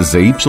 ZYJ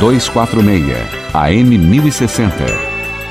246, AM 1060.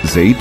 ZYJ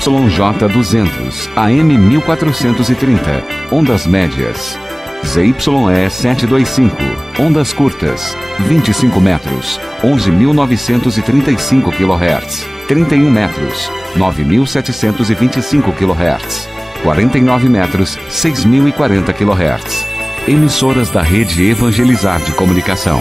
200, AM 1430, ondas médias. ZYE 725, ondas curtas, 25 metros, 11.935 kHz, 31 metros, 9.725 kHz, 49 metros, 6.040 kHz. Emissoras da Rede Evangelizar de Comunicação.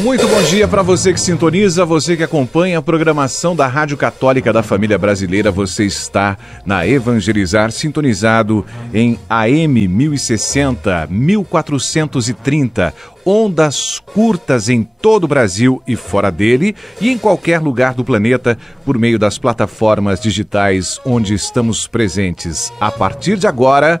Dia para você que sintoniza, você que acompanha a programação da Rádio Católica da Família Brasileira. Você está na Evangelizar, sintonizado em AM 1060, 1430, ondas curtas em todo o Brasil e fora dele e em qualquer lugar do planeta por meio das plataformas digitais onde estamos presentes. A partir de agora,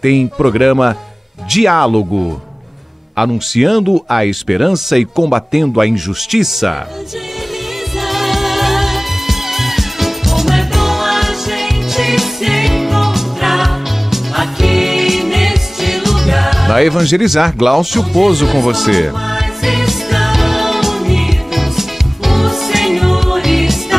tem programa Diálogo anunciando a esperança e combatendo a injustiça. Como é bom a gente se encontrar aqui neste lugar. Na Evangelizar, Glaucio Pozo com você.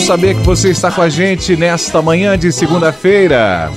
Saber que você está com a gente nesta manhã de segunda-feira.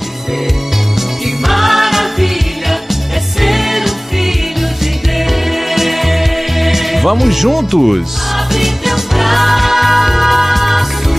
Que maravilha é ser o filho de Deus. Vamos juntos! Abre teu braço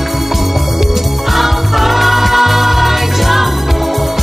ao Pai de amor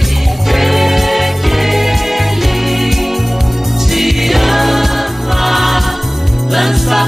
e vê que Ele te ama. Lança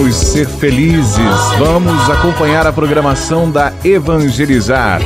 Vamos ser felizes, vamos acompanhar a programação da Evangelizar.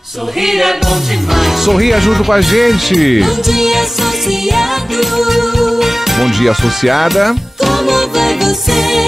Sorrir é bom demais. Sorria junto com a gente. Bom dia, associado. Bom dia, associada. Como vai você?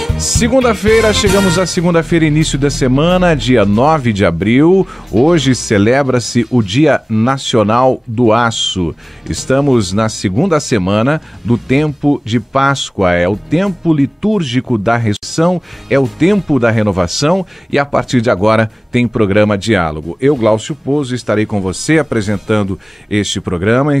Segunda-feira, chegamos à segunda-feira, início da semana, dia 9 de abril. Hoje celebra-se o Dia Nacional do Aço. Estamos na segunda semana do tempo de Páscoa. É o tempo litúrgico da ressurreição, é o tempo da renovação e a partir de agora tem programa Diálogo. Eu, Glaucio Pozo, estarei com você apresentando este programa em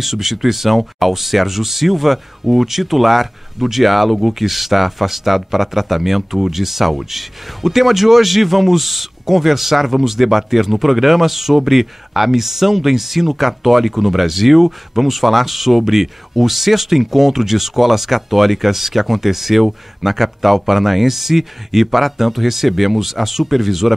substituição ao Sérgio Silva, o titular do Diálogo que está afastado para tratamento de saúde. O tema de hoje vamos conversar, vamos debater no programa sobre a missão do ensino católico no Brasil. Vamos falar sobre o sexto encontro de escolas católicas que aconteceu na capital paranaense e, para tanto, recebemos a supervisora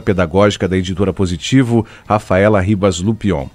pedagógica da editora Positivo, Rafaela Ribas Lupion.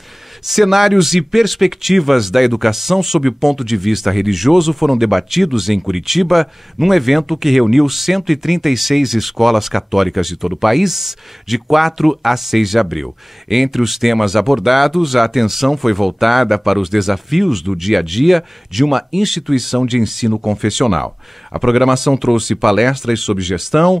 Cenários e perspectivas da educação sob o ponto de vista religioso foram debatidos em Curitiba, num evento que reuniu 136 escolas católicas de todo o país, de 4 a 6 de abril. Entre os temas abordados, a atenção foi voltada para os desafios do dia a dia de uma instituição de ensino confessional. A programação trouxe palestras sobre gestão,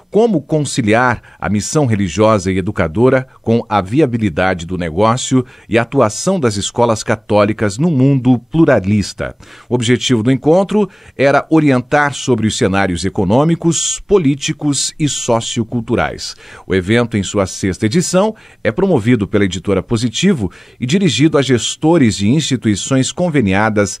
como conciliar a missão religiosa e educadora com a viabilidade do negócio e a atuação das escolas católicas no mundo pluralista. O objetivo do encontro era orientar sobre os cenários econômicos, políticos e socioculturais. O evento, em sua sexta edição, é promovido pela editora Positivo e dirigido a gestores de instituições conveniadas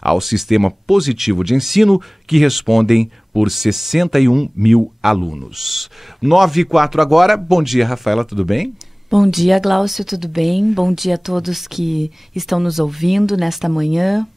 ao sistema positivo de ensino que respondem por 61 mil alunos. 9 e 4 agora. Bom dia, Rafaela, tudo bem? Bom dia, Glaucio, tudo bem? Bom dia a todos que estão nos ouvindo nesta manhã.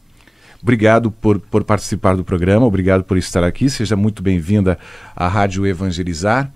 Obrigado por, por participar do programa, obrigado por estar aqui. Seja muito bem-vinda à Rádio Evangelizar.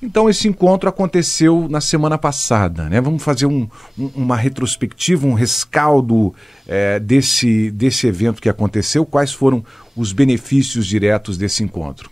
Então, esse encontro aconteceu na semana passada, né? Vamos fazer um, um, uma retrospectiva, um rescaldo é, desse, desse evento que aconteceu. Quais foram os benefícios diretos desse encontro?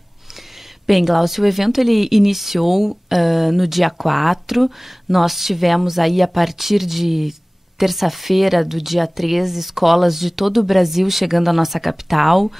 Bem, Glaucio, o evento ele iniciou uh, no dia 4. Nós tivemos aí, a partir de terça-feira do dia 13, escolas de todo o Brasil chegando à nossa capital.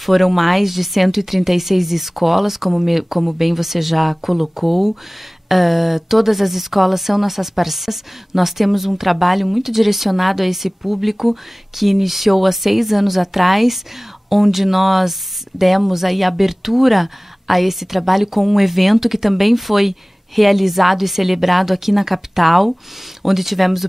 Foram mais de 136 escolas, como, me, como bem você já colocou. Uh, todas as escolas são nossas parceiras. Nós temos um trabalho muito direcionado a esse público que iniciou há seis anos atrás, onde nós demos aí abertura a esse trabalho com um evento que também foi realizado e celebrado aqui na capital, onde tivemos o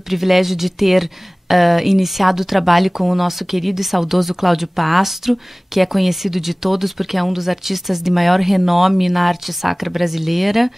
privilégio de ter uh, iniciado o trabalho com o nosso querido e saudoso Cláudio Pastro, que é conhecido de todos porque é um dos artistas de maior renome na arte sacra brasileira.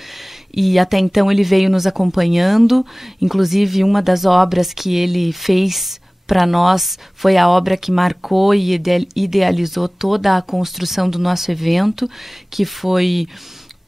E até então ele veio nos acompanhando, inclusive uma das obras que ele fez para nós foi a obra que marcou e idealizou toda a construção do nosso evento, que foi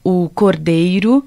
o Cordeiro.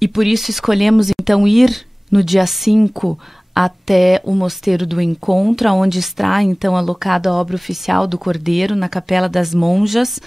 E por isso escolhemos então ir no dia 5 até o Mosteiro do Encontro, onde está então alocada a obra oficial do Cordeiro, na Capela das Monjas,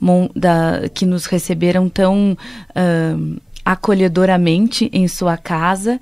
mon, da, que nos receberam tão uh, acolhedoramente em sua casa.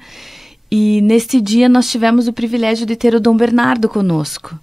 E neste dia nós tivemos o privilégio de ter o Dom Bernardo conosco.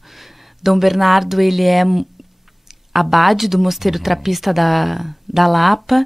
Dom Bernardo, ele é abade do Mosteiro Trapista da, da Lapa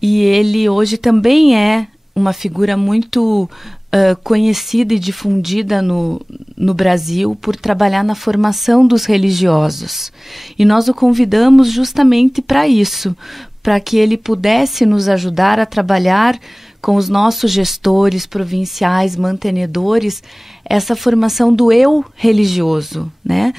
e ele hoje também é uma figura muito uh, conhecida e difundida no, no Brasil por trabalhar na formação dos religiosos. E nós o convidamos justamente para isso, para que ele pudesse nos ajudar a trabalhar com os nossos gestores provinciais, mantenedores, essa formação do eu religioso, né?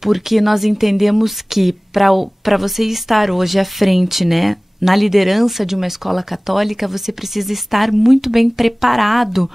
Porque nós entendemos que para você estar hoje à frente, né, na liderança de uma escola católica, você precisa estar muito bem preparado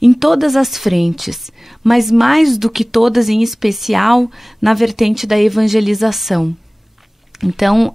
em todas as frentes, mas mais do que todas, em especial na vertente da evangelização. Então,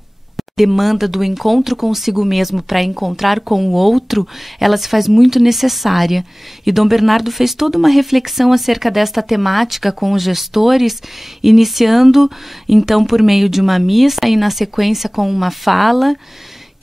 demanda do encontro consigo mesmo para encontrar com o outro, ela se faz muito necessária. E Dom Bernardo fez toda uma reflexão acerca desta temática com os gestores, iniciando então por meio de uma missa e na sequência com uma fala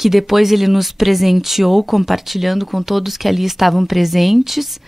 que depois ele nos presenteou compartilhando com todos que ali estavam presentes,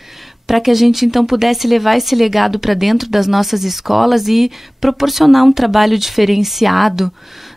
para que a gente então pudesse levar esse legado para dentro das nossas escolas e proporcionar um trabalho diferenciado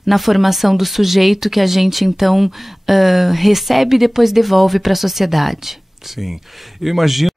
na formação do sujeito que a gente então uh, recebe e depois devolve para a sociedade. Sim, eu imagino,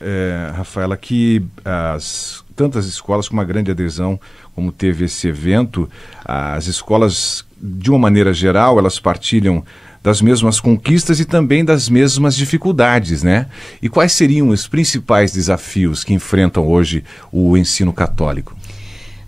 é, Rafaela, que as tantas escolas com uma grande adesão, como teve esse evento, as escolas de uma maneira geral, elas partilham das mesmas conquistas e também das mesmas dificuldades, né? E quais seriam os principais desafios que enfrentam hoje o ensino católico?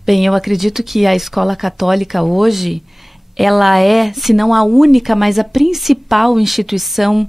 Bem, eu acredito que a escola católica hoje, ela é, se não a única, mas a principal instituição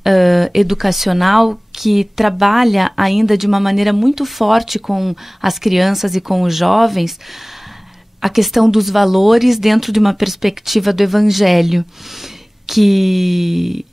uh, educacional que trabalha ainda de uma maneira muito forte com as crianças e com os jovens a questão dos valores dentro de uma perspectiva do evangelho, que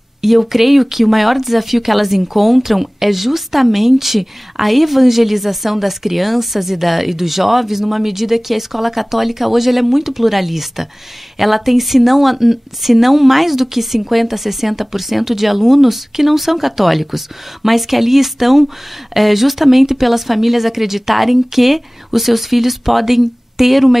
e eu creio que o maior desafio que elas encontram é justamente a evangelização das crianças e, da, e dos jovens, numa medida que a escola católica hoje é muito pluralista. Ela tem, se não, se não mais do que 50%, 60% de alunos que não são católicos, mas que ali estão é, justamente pelas famílias acreditarem que os seus filhos podem ter uma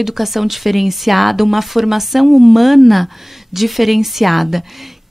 educação diferenciada, uma formação humana diferenciada.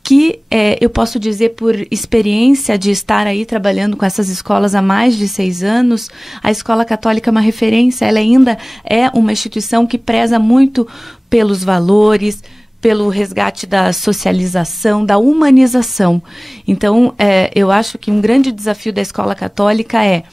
Que é, eu posso dizer por experiência de estar aí trabalhando com essas escolas há mais de seis anos, a escola católica é uma referência, ela ainda é uma instituição que preza muito pelos valores, pelo resgate da socialização, da humanização. Então, é, eu acho que um grande desafio da escola católica é,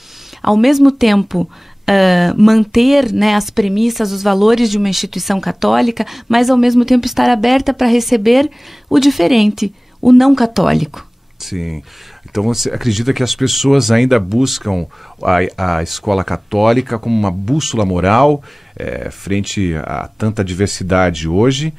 ao mesmo tempo, uh, manter né, as premissas, os valores de uma instituição católica, mas ao mesmo tempo estar aberta para receber o diferente, o não católico. Sim. Então você acredita que as pessoas ainda buscam a, a escola católica como uma bússola moral é, frente a tanta diversidade hoje?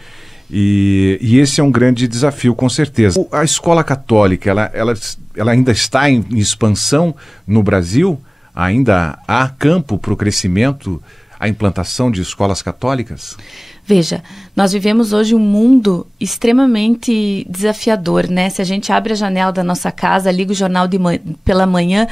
E, e, esse é um grande desafio, com certeza. A escola católica, ela, ela, ela ainda está em expansão no Brasil? Ainda há campo para o crescimento, a implantação de escolas católicas? Veja, nós vivemos hoje um mundo extremamente desafiador, né? Se a gente abre a janela da nossa casa, liga o jornal man pela manhã,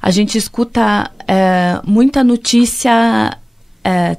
a gente escuta é, muita notícia. É,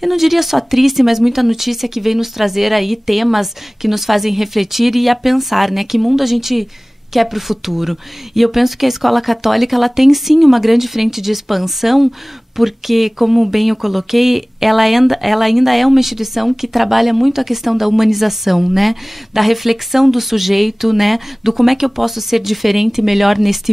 eu não diria só triste, mas muita notícia que vem nos trazer aí temas que nos fazem refletir e a pensar, né? Que mundo a gente quer para o futuro. E eu penso que a escola católica ela tem sim uma grande frente de expansão, porque, como bem eu coloquei, ela ainda, ela ainda é uma instituição que trabalha muito a questão da humanização, né? Da reflexão do sujeito, né? Do como é que eu posso ser diferente e melhor neste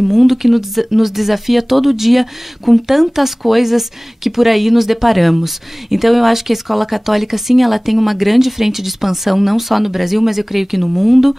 mundo que nos, nos desafia todo dia com tantas coisas que por aí nos deparamos. Então, eu acho que a escola católica, sim, ela tem uma grande frente de expansão, não só no Brasil, mas eu creio que no mundo.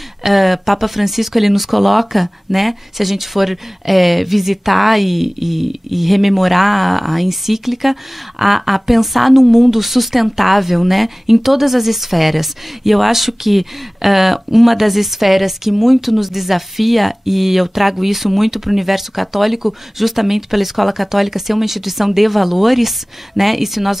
Uh, Papa Francisco, ele nos coloca, né? Se a gente for é, visitar e, e, e rememorar a, encíclica, a, a, pensar num mundo sustentável, né, em todas as esferas. E eu acho que uh, uma das esferas que muito nos desafia, e eu trago isso muito para o universo católico, justamente pela escola católica ser uma instituição de valores, né, e se nós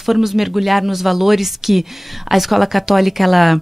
formos mergulhar nos valores que a escola católica ela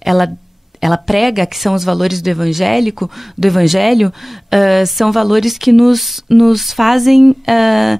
ela ela prega, que são os valores do evangélico, do evangelho, uh, são valores que nos, nos fazem uh,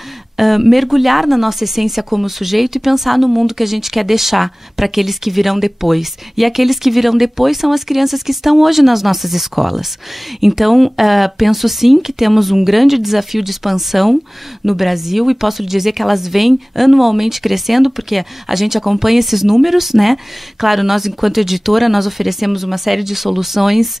mergulhar na nossa essência como sujeito e pensar no mundo que a gente quer deixar para aqueles que virão depois. E aqueles que virão depois são as crianças que estão hoje nas nossas escolas. Então, uh, penso sim que temos um grande desafio de expansão no Brasil e posso lhe dizer que elas vêm anualmente crescendo, porque a gente acompanha esses números, né? Claro, nós, enquanto editora, nós oferecemos uma série de soluções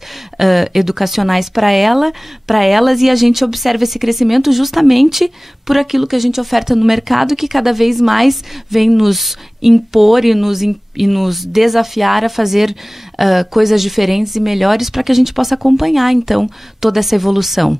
uh, educacionais para ela, para elas, e a gente observa esse crescimento justamente por aquilo que a gente gente oferta no mercado que cada vez mais vem nos impor e nos, e nos desafiar a fazer uh, coisas diferentes e melhores para que a gente possa acompanhar, então, toda essa evolução.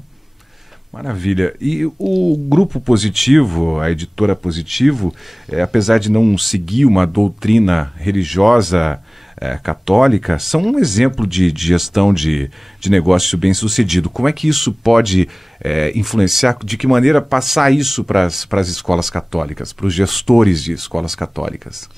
Maravilha. E o grupo positivo, a editora positivo, é, apesar de não seguir uma doutrina religiosa é, católica são um exemplo de, de gestão de, de negócio bem sucedido. Como é que isso pode é, influenciar? De que maneira passar isso para as escolas católicas, para os gestores de escolas católicas?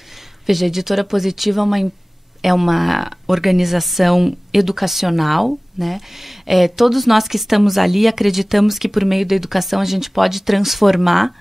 Veja, a Editora Positiva é uma, é uma organização educacional, né? É, todos nós que estamos ali acreditamos que por meio da educação a gente pode transformar,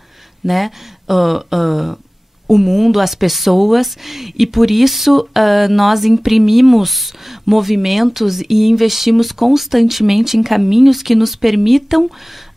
né? Uh, uh, o mundo, as pessoas, e por isso uh, nós imprimimos movimentos e investimos constantemente em caminhos que nos permitam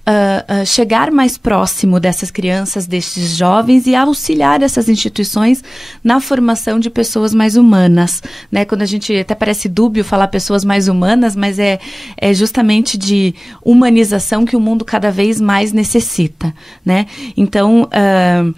Uh, uh, chegar mais próximo dessas crianças, destes jovens e auxiliar essas instituições na formação de pessoas mais humanas. Né? Quando a gente até parece dúbio falar pessoas mais humanas, mas é, é justamente de humanização que o mundo cada vez mais necessita. Né? Então. Uh,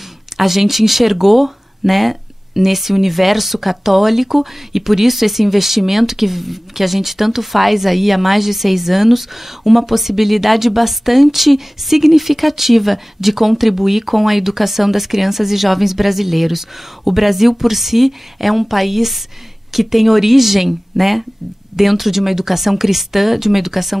a gente enxergou, né, nesse universo católico e por isso esse investimento que, que a gente tanto faz aí há mais de seis anos, uma possibilidade bastante significativa de contribuir com a educação das crianças e jovens brasileiros. O Brasil por si é um país que tem origem, né, dentro de uma educação cristã, de uma educação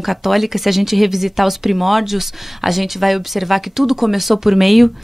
católica. Se a gente revisitar os primórdios, a gente vai observar que tudo começou por meio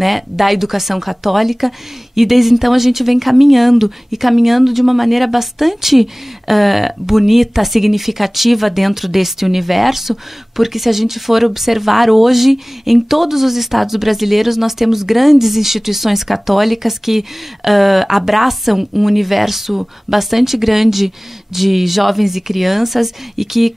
né, da educação católica. E desde então a gente vem caminhando e caminhando de uma maneira bastante uh, bonita, significativa dentro deste universo, porque se a gente for observar hoje em todos os estados brasileiros nós temos grandes instituições católicas que uh, abraçam um universo bastante grande de jovens e crianças e que,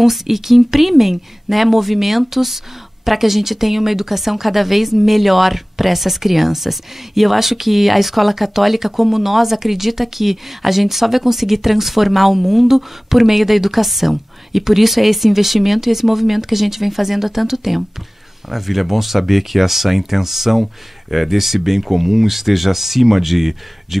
e que imprimem né, movimentos para que a gente tenha uma educação cada vez melhor para essas crianças. E eu acho que a escola católica, como nós, acredita que a gente só vai conseguir transformar o mundo por meio da educação. E por isso é esse investimento e esse movimento que a gente vem fazendo há tanto tempo. Maravilha, é bom saber que essa intenção é, desse bem comum esteja acima de, de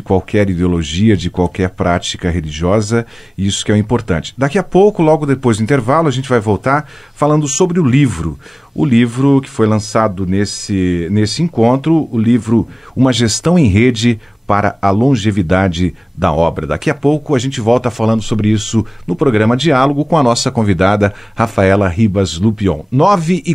qualquer ideologia, de qualquer prática religiosa, e isso que é o importante. Daqui a pouco, logo depois do intervalo, a gente vai voltar falando sobre o livro. O livro que foi lançado nesse, nesse encontro, o livro Uma Gestão em Rede para a longevidade da obra. Daqui a pouco a gente volta falando sobre isso no programa Diálogo com a nossa convidada Rafaela Ribas Lupion. 9 e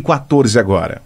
14 agora.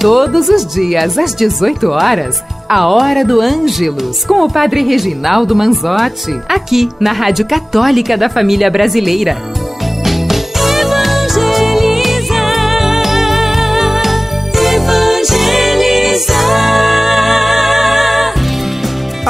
Todos os dias às 18 horas A Hora do Ângelus, com o Padre Reginaldo Manzotti, aqui na Rádio Católica da Família Brasileira.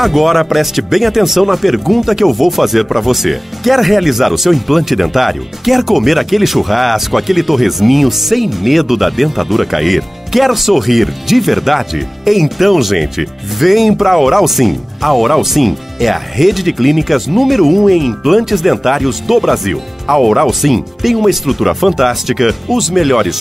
Agora preste bem atenção na pergunta que eu vou fazer para você. Quer realizar o seu implante dentário? Quer comer aquele churrasco, aquele torresminho sem medo da dentadura cair? Quer sorrir de verdade? Então, gente, vem pra Oral Sim. A Oral Sim é a rede de clínicas número um em implantes dentários do Brasil. A Oral Sim tem uma estrutura fantástica, os melhores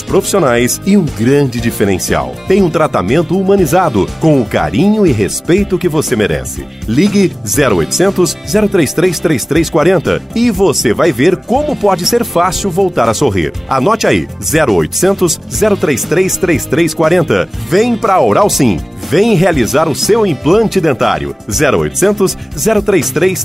profissionais e um grande diferencial. Tem um tratamento humanizado, com o carinho e respeito que você merece. Ligue 0800 033 3340 e você vai ver como pode ser fácil voltar a sorrir. Anote aí, 0800 033 3340. Vem pra Oral Sim. Vem realizar o seu implante dentário. 0800 033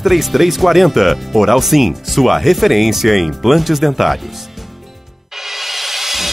3340. Oral Sim, sua referência em implantes dentários.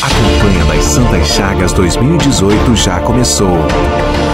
A campanha das Santas Chagas 2018 já começou.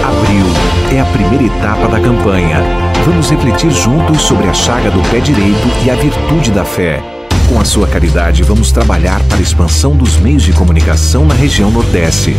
Abril é a primeira etapa da campanha. Vamos refletir juntos sobre a chaga do pé direito e a virtude da fé. Com a sua caridade, vamos trabalhar para a expansão dos meios de comunicação na região Nordeste.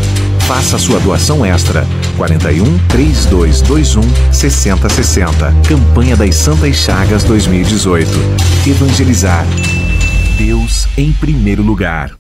Faça sua doação extra. 41 3221 6060. Campanha das Santas Chagas 2018. Evangelizar. Deus em primeiro lugar.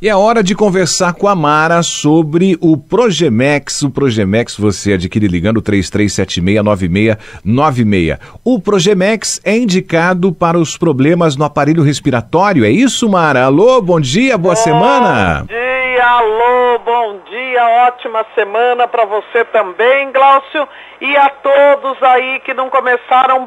E é hora de conversar com a Mara sobre o Progemex. O Progemex você adquire ligando 33769696. O Progemex é indicado para os problemas no aparelho respiratório. É isso, Mara? Alô, bom dia, boa semana. Bom dia, alô, bom dia, ótima semana para você também, Glaucio, e a todos aí que não começaram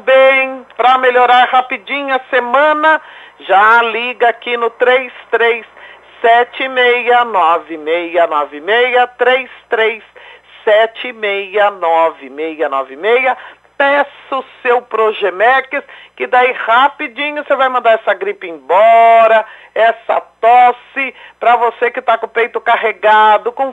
bem, para melhorar rapidinho a semana, já liga aqui no 33769696, peça o seu Progemex, que daí rapidinho você vai mandar essa gripe embora, essa tosse, para você que está com o peito carregado, com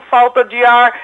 falta de ar,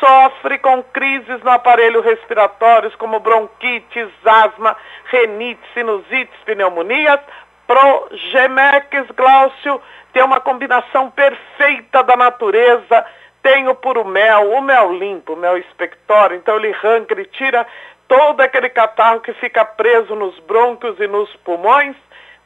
sofre com crises no aparelho respiratório, como bronquites, asma, renite, sinusites, pneumonias, Progemex Glaucio tem uma combinação perfeita da natureza, tem o puro mel, o mel limpo, o mel expectório, então ele arranca, ele tira todo aquele catarro que fica preso nos brônquios e nos pulmões,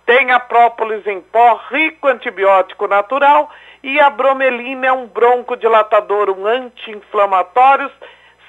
tem a própolis em pó, rico antibiótico natural, e a bromelina é um broncodilatador, um anti-inflamatório,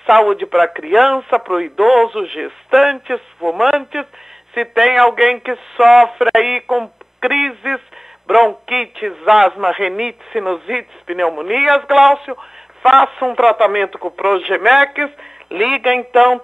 saúde para criança, para o idoso, gestantes, fumantes. Se tem alguém que sofre aí com crises, bronquites, asma, renite, sinusites, pneumonias, Glaucio, faça um tratamento com Progemex, liga então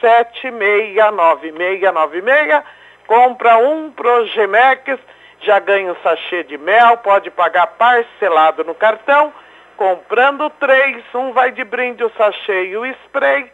33769696, compra um Progemex, já ganha um sachê de mel, pode pagar parcelado no cartão, comprando três, um vai de brinde o sachê e o spray,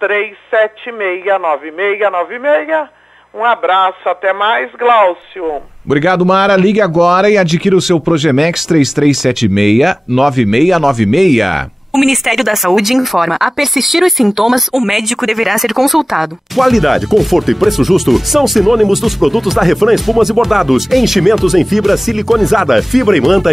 33769696, um abraço, até mais, Glaucio. Obrigado, Mara. Ligue agora e adquira o seu Progemex 33769696. O Ministério da Saúde informa: a persistir os sintomas, o médico deverá ser consultado. Qualidade, conforto e preço justo são sinônimos dos produtos da Refran Espumas e Bordados. Enchimentos em fibra siliconizada, fibra e manta,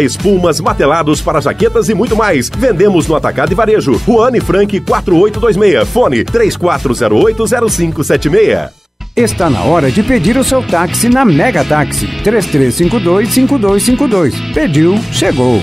espumas, matelados para jaquetas e muito mais. Vendemos no Atacado e Varejo. Juane Frank 4826. Fone 34080576. Está na hora de pedir o seu táxi na Mega Táxi 3352-5252. Pediu, chegou.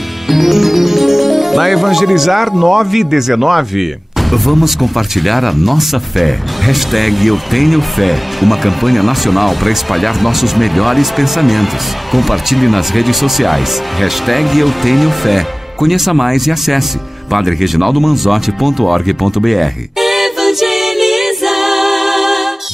Na Evangelizar 919. Vamos compartilhar a nossa fé. Hashtag Eu Tenho Fé. Uma campanha nacional para espalhar nossos melhores pensamentos. Compartilhe nas redes sociais. Hashtag Eu Tenho Fé. Conheça mais e acesse padrereginaldomanzotti.org.br Evangeliza.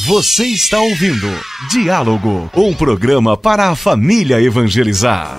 Você está ouvindo Diálogo, um programa para a família evangelizar.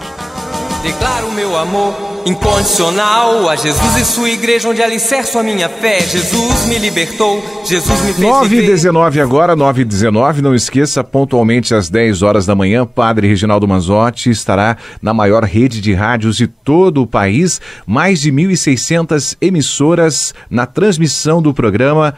Declaro meu amor incondicional a Jesus e sua igreja, onde alicerço a minha fé. Jesus me libertou, Jesus me fez 9 e viver. 19 agora, 9 e 19. Não esqueça, pontualmente às 10 horas da manhã, Padre Reginaldo Manzotti estará na maior rede de rádios de todo o país, mais de 1.600 emissoras na transmissão do programa.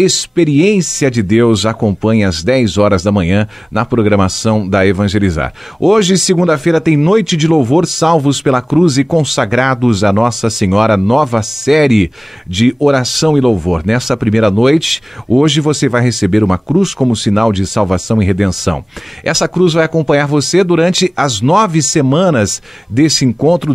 Experiência de Deus acompanha às 10 horas da manhã na programação da Evangelizar. Hoje, segunda-feira, tem Noite de Louvor Salvos pela Cruz e Consagrados a Nossa Senhora, nova série de oração e louvor. Nessa primeira noite, hoje você vai receber uma cruz como sinal de salvação e redenção. Essa cruz vai acompanhar você durante as nove semanas desse encontro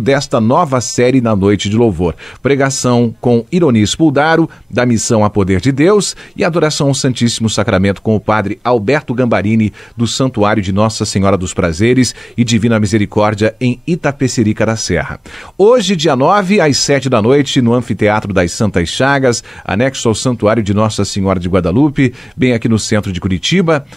desta nova série na Noite de Louvor. Pregação com Ironia Spuldaro, da Missão a Poder de Deus e adoração ao Santíssimo Sacramento com o padre Alberto Gambarini, do Santuário de Nossa Senhora dos Prazeres e Divina Misericórdia, em Itapecerica da Serra. Hoje, dia 9, às 7 da noite, no Anfiteatro das Santas Chagas, anexo ao Santuário de Nossa Senhora de Guadalupe, bem aqui no centro de Curitiba.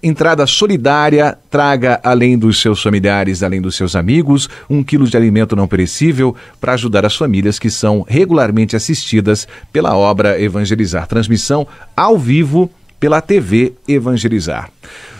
Entrada solidária, traga, além dos seus familiares, além dos seus amigos, um quilo de alimento não perecível para ajudar as famílias que são regularmente assistidas pela obra Evangelizar. Transmissão ao vivo pela TV Evangelizar.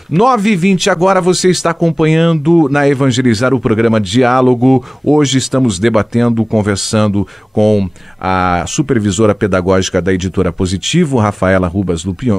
9 e 20 agora você está acompanhando na Evangelizar o programa Diálogo. Hoje estamos debatendo, conversando com a supervisora pedagógica da editora Positivo, Rafaela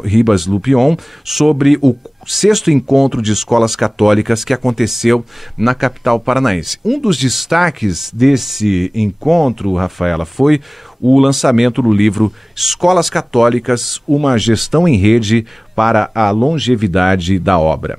Ribas Lupion, sobre o sexto encontro de escolas católicas que aconteceu na capital paranaense. Um dos destaques desse encontro, Rafaela, foi o lançamento do livro Escolas Católicas, uma gestão em rede para a longevidade da obra.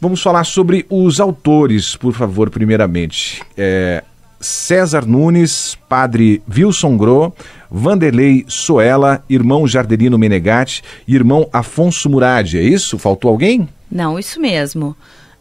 Vamos falar sobre os autores, por favor, primeiramente. É, César Nunes, padre Wilson Gro, Vanderlei Soela, irmão Jardelino Menegatti e irmão Afonso Murad. É isso? Faltou alguém? Não, isso mesmo.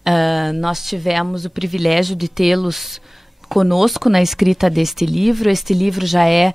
Uh, nós tivemos o privilégio de tê-los conosco na escrita deste livro. Este livro já é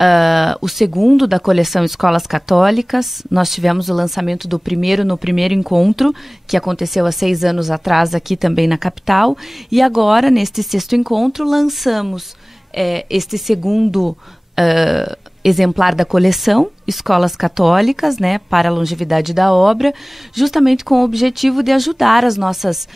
Uh, o segundo da coleção Escolas Católicas. Nós tivemos o lançamento do primeiro no primeiro encontro, que aconteceu há seis anos atrás aqui também na capital. E agora, neste sexto encontro, lançamos é, este segundo uh, exemplar da coleção Escolas Católicas, né, para a longevidade da obra, justamente com o objetivo de ajudar as nossas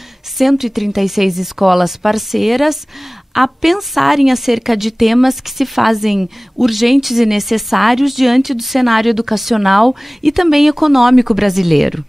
136 escolas parceiras a pensarem acerca de temas que se fazem urgentes e necessários diante do cenário educacional e também econômico brasileiro.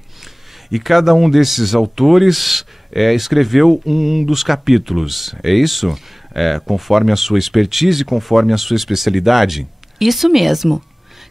E cada um desses autores é, escreveu um dos capítulos, é isso? É, conforme a sua expertise, conforme a sua especialidade? Isso mesmo.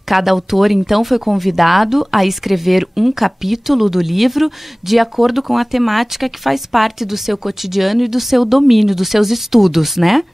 Cada autor, então, foi convidado a escrever um capítulo do livro de acordo com a temática que faz parte do seu cotidiano e do seu domínio, dos seus estudos, né?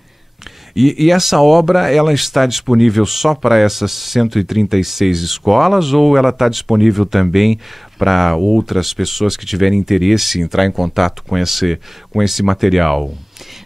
E, e, essa obra, ela está disponível só para essas 136 escolas ou ela está disponível também para outras pessoas que tiverem interesse em entrar em contato com esse, com esse material?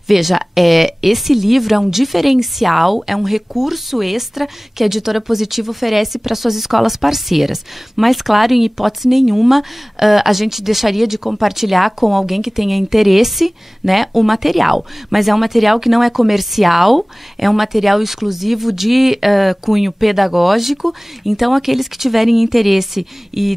Veja, é, esse livro é um diferencial, é um recurso extra que a editora Positivo oferece para suas escolas parceiras. Mas, claro, em hipótese nenhuma, uh, a gente deixaria de compartilhar com alguém que tenha interesse né, o material. Mas é um material que não é comercial, é um material exclusivo de uh, cunho pedagógico. Então, aqueles que tiverem interesse e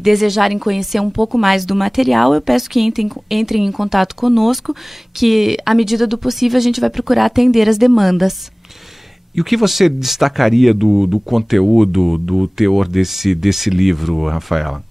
desejarem conhecer um pouco mais do material, eu peço que entrem, entrem em contato conosco, que à medida do possível a gente vai procurar atender as demandas. E o que você destacaria do, do conteúdo, do teor desse, desse livro, Rafaela?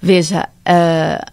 Veja, uh,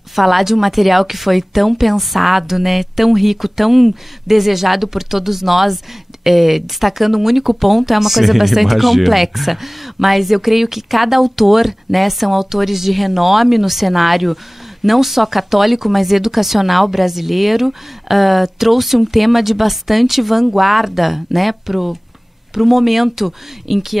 falar de um material que foi tão pensado, né, tão rico, tão desejado por todos nós, é, destacando um único ponto, é uma coisa bastante imagino. complexa. Mas eu creio que cada autor, né, são autores de renome no cenário não só católico, mas educacional brasileiro, uh, trouxe um tema de bastante vanguarda né, para o momento em que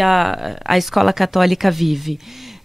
a, a escola católica vive.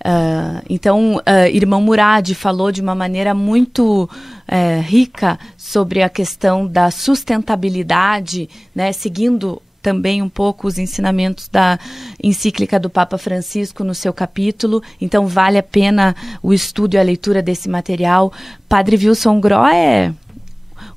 Uh, então, uh, Irmão Murad falou de uma maneira muito uh, rica sobre a questão da sustentabilidade, né, seguindo também um pouco os ensinamentos da encíclica do Papa Francisco no seu capítulo. Então vale a pena o estudo e a leitura desse material. Padre Wilson Gro é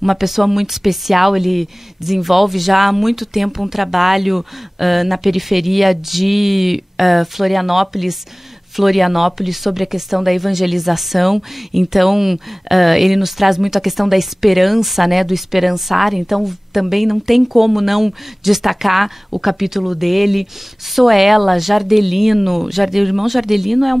uma pessoa muito especial. Ele desenvolve já há muito tempo um trabalho uh, na periferia de uh, Florianópolis. Florianópolis sobre a questão da evangelização. Então, uh, ele nos traz muito a questão da esperança, né, do esperançar. Então, também não tem como não destacar o capítulo dele. Soela, Jardelino, Jardel, o irmão Jardelino é um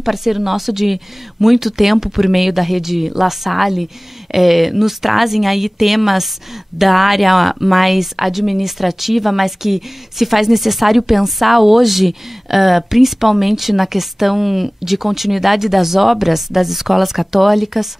parceiro nosso de muito tempo por meio da rede La Salle. É, nos trazem aí temas da área mais administrativa, mas que se faz necessário pensar hoje, uh, principalmente na questão de continuidade das obras das escolas católicas.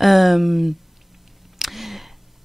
Um,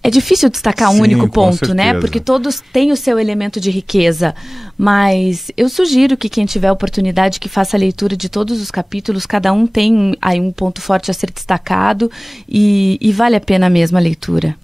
é difícil destacar um Sim, único com ponto, né? Porque todos têm o seu elemento de riqueza. Mas eu sugiro que quem tiver oportunidade que faça a leitura de todos os capítulos, cada um tem aí um ponto forte a ser destacado e, e vale a pena mesmo a leitura.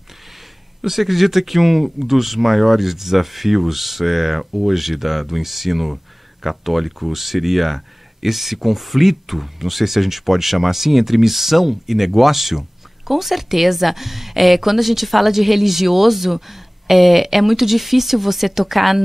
Você acredita que um dos maiores desafios é, hoje da, do ensino católico seria esse conflito, não sei se a gente pode chamar assim, entre missão e negócio? Com certeza. É, quando a gente fala de religioso, é, é muito difícil você tocar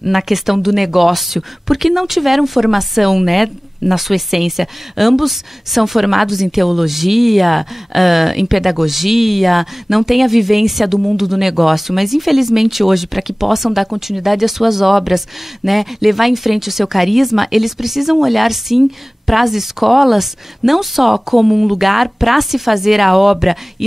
na questão do negócio, porque não tiveram formação, né? Na sua essência. Ambos são formados em teologia, ah, em pedagogia, não têm a vivência do mundo do negócio, mas infelizmente hoje, para que possam dar continuidade às suas obras, né, levar em frente o seu carisma, eles precisam olhar sim para as escolas não só como um lugar para se fazer a obra e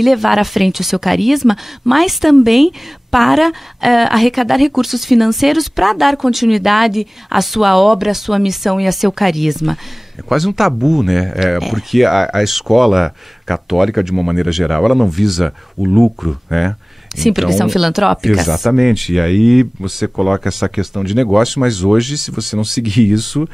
levar à frente o seu carisma, mas também para eh, arrecadar recursos financeiros para dar continuidade à sua obra, à sua missão e a seu carisma. É quase um tabu, né? É, Porque a, a escola católica, de uma maneira geral, ela não visa o lucro, né? Sim, porque são filantrópicas. Exatamente. E aí você coloca essa questão de negócio, mas hoje, se você não seguir isso,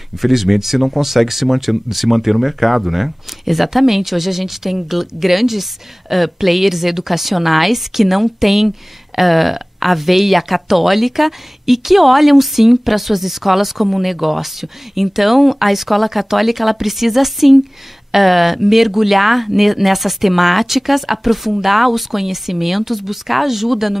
infelizmente você não consegue se manter, se manter no mercado, né? Exatamente. Hoje a gente tem grandes ah, players educacionais que não têm ah, a veia católica e que olham sim para suas escolas como um negócio. Então, a escola católica ela precisa sim ah, mergulhar ne- nessas temáticas, aprofundar os conhecimentos, buscar ajuda no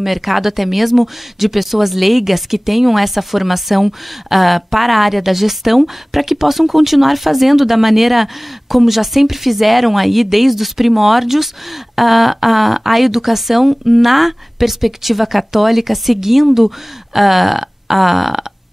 mercado, até mesmo de pessoas leigas que tenham essa formação ah, para a área da gestão, para que possam continuar fazendo da maneira como já sempre fizeram aí, desde os primórdios, a, a, a educação na perspectiva católica, seguindo a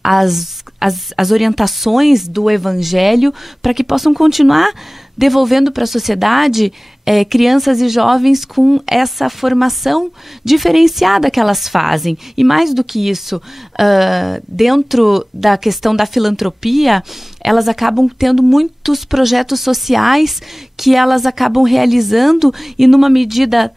as, as, as orientações do Evangelho para que possam continuar devolvendo para a sociedade eh, crianças e jovens com essa formação diferenciada que elas fazem. E mais do que isso, ah, dentro da questão da filantropia, elas acabam tendo muitos projetos sociais que elas acabam realizando e numa medida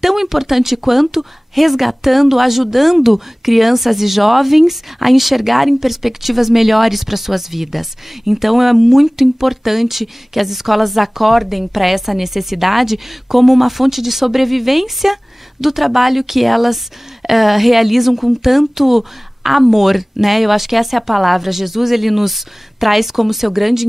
tão importante quanto resgatando, ajudando crianças e jovens a enxergarem perspectivas melhores para suas vidas. Então é muito importante que as escolas acordem para essa necessidade como uma fonte de sobrevivência do trabalho que elas eh, realizam com tanto amor, né? Eu acho que essa é a palavra. Jesus ele nos traz como seu grande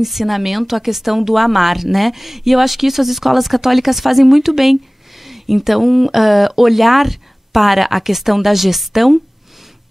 ensinamento a questão do amar, né? E eu acho que isso as escolas católicas fazem muito bem. Então, ah, olhar para a questão da gestão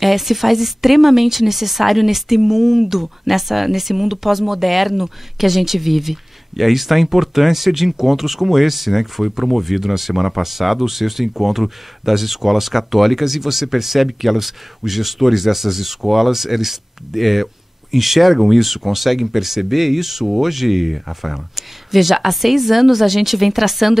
eh, se faz extremamente necessário neste mundo, nessa, nesse mundo pós-moderno que a gente vive. E aí está a importância de encontros como esse, né, que foi promovido na semana passada, o sexto encontro das escolas católicas, e você percebe que elas, os gestores dessas escolas, eles é, enxergam isso, conseguem perceber isso hoje, Rafaela? Veja, há seis anos a gente vem traçando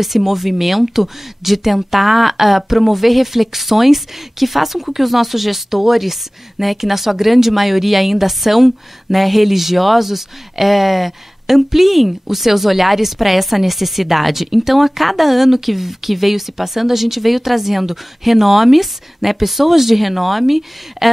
esse movimento de tentar ah, promover reflexões que façam com que os nossos gestores, né, que na sua grande maioria ainda são né, religiosos, eh, ampliem os seus olhares para essa necessidade. Então, a cada ano que, que veio se passando, a gente veio trazendo renomes, né, pessoas de renome,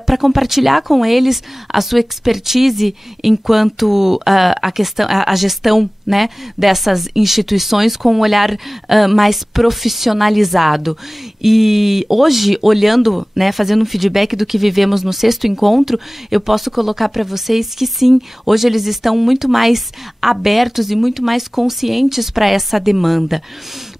para compartilhar com eles a sua expertise enquanto ah, a questão, a, a gestão, né, dessas instituições com um olhar ah, mais profissionalizado. E hoje, olhando, né, fazendo um feedback do que vivemos no sexto encontro, eu posso colocar para vocês que sim, hoje eles estão muito mais abertos e muito mais conscientes para essa demanda.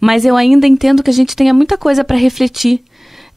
Mas eu ainda entendo que a gente tenha muita coisa para refletir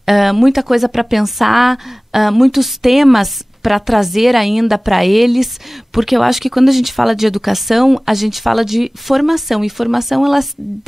uh, muita coisa para pensar, uh, muitos temas para trazer ainda para eles, porque eu acho que quando a gente fala de educação, a gente fala de formação e formação ela,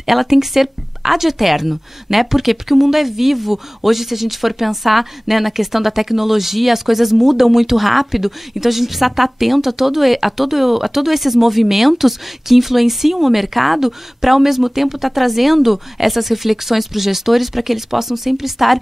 ela tem que ser ad eterno, né? Por quê? Porque o mundo é vivo. Hoje, se a gente for pensar né, na questão da tecnologia, as coisas mudam muito rápido. Então, a gente precisa estar atento a todo a todo a todos esses movimentos que influenciam o mercado, para ao mesmo tempo estar tá trazendo essas reflexões para os gestores, para que eles possam sempre estar uh,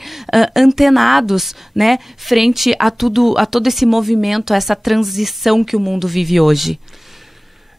antenados, né, frente a tudo a todo esse movimento, a essa transição que o mundo vive hoje.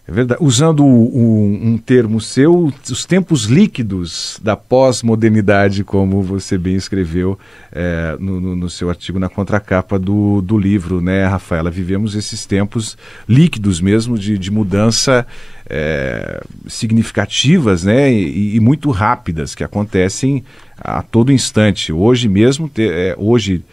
É verdade. Usando um, um, termo seu, os tempos líquidos da pós-modernidade, como você bem escreveu é, no, no, no, seu artigo na contracapa do, do livro, né, Rafaela? Vivemos esses tempos líquidos mesmo de, de mudança é, significativas né, e, e, muito rápidas que acontecem a todo instante. Hoje mesmo, te, é, hoje,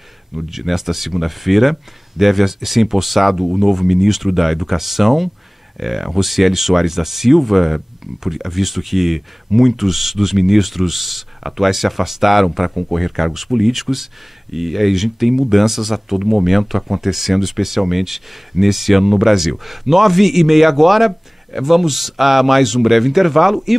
no, nesta segunda-feira, deve ser empossado o novo ministro da Educação é, Rocieli Soares da Silva, por, visto que muitos dos ministros atuais se afastaram para concorrer cargos políticos, e aí a gente tem mudanças a todo momento acontecendo, especialmente nesse ano no Brasil. Nove e meia agora. Vamos a mais um breve intervalo e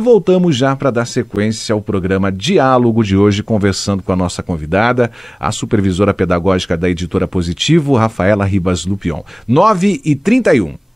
voltamos já para dar sequência ao programa Diálogo de hoje, conversando com a nossa convidada, a supervisora pedagógica da editora Positivo, Rafaela Ribas Lupion. 9 e 31.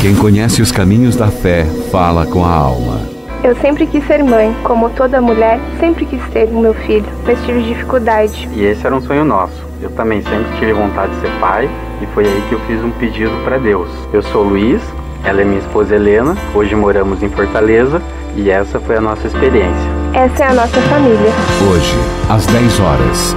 Quem conhece os caminhos da fé fala com a alma. Eu sempre quis ser mãe, como toda mulher, sempre quis ter o meu filho, mas tive dificuldade. E esse era um sonho nosso. Eu também sempre tive vontade de ser pai e foi aí que eu fiz um pedido para Deus. Eu sou Luiz, ela é minha esposa Helena, hoje moramos em Fortaleza e essa foi a nossa experiência. Essa é a nossa família. Hoje, às 10 horas,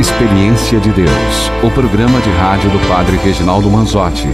Experiência de Deus, o programa de rádio do Padre Reginaldo Manzotti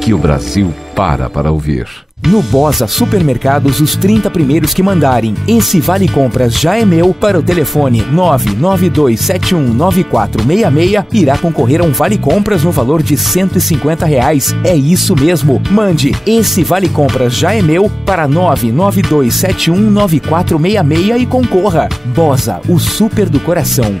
que o Brasil para para ouvir. No Bosa Supermercados, os 30 primeiros que mandarem esse Vale Compras já é meu para o telefone 992719466 irá concorrer a um Vale Compras no valor de 150 reais. É isso mesmo. Mande esse Vale Compras já é meu para 992719466 e concorra. Bosa, o super do coração.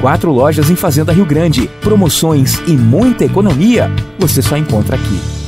Quatro lojas em Fazenda Rio Grande. Promoções e muita economia. Você só encontra aqui.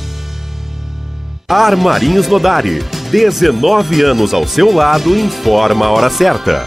Armarinhos Nodari. 19 anos ao seu lado, informa a hora certa.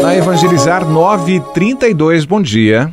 Na Evangelizar 932, bom dia.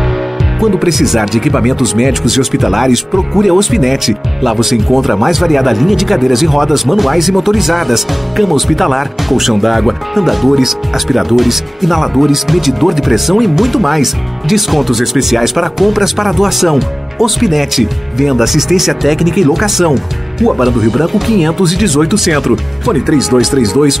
Quando precisar de equipamentos médicos e hospitalares, procure a Hospinet. Lá você encontra a mais variada linha de cadeiras e rodas manuais e motorizadas, cama hospitalar, colchão d'água, andadores, aspiradores, inaladores, medidor de pressão e muito mais. Descontos especiais para compras para doação. Hospinete, venda assistência técnica e locação. Rua Barão do Rio Branco 518 Centro. Fone 3232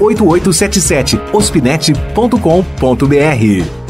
8877. hospinete.com.br.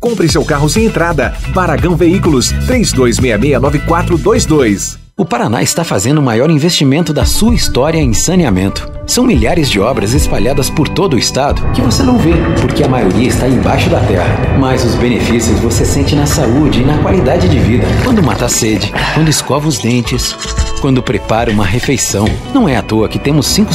Compre seu carro sem entrada. Baragão Veículos 32669422. O Paraná está fazendo o maior investimento da sua história em saneamento. São milhares de obras espalhadas por todo o estado que você não vê, porque a maioria está embaixo da terra. Mas os benefícios você sente na saúde e na qualidade de vida. Quando mata a sede, quando escova os dentes, quando prepara uma refeição. Não é à toa que temos cinco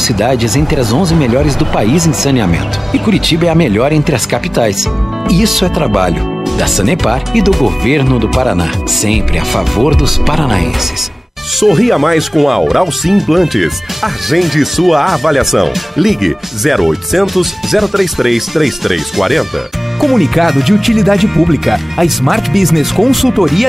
cidades entre as 11 melhores do país em saneamento. E Curitiba é a melhor entre as capitais. Isso é trabalho da Sanepar e do governo do Paraná, sempre a favor dos paranaenses. Sorria mais com a Oral Sim Implantes. Agende sua avaliação. Ligue 0800 033 3340. Comunicado de utilidade pública. A Smart Business Consultoria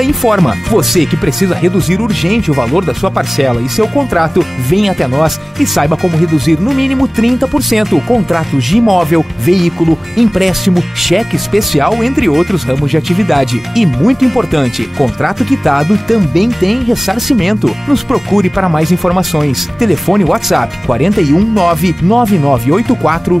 informa. Você que precisa reduzir urgente o valor da sua parcela e seu contrato, venha até nós e saiba como reduzir no mínimo 30% contratos de imóvel, veículo, empréstimo, cheque especial, entre outros ramos de atividade. E muito importante, contrato quitado também tem ressarcimento. Nos procure para mais informações. Telefone WhatsApp 41 99984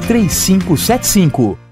3575.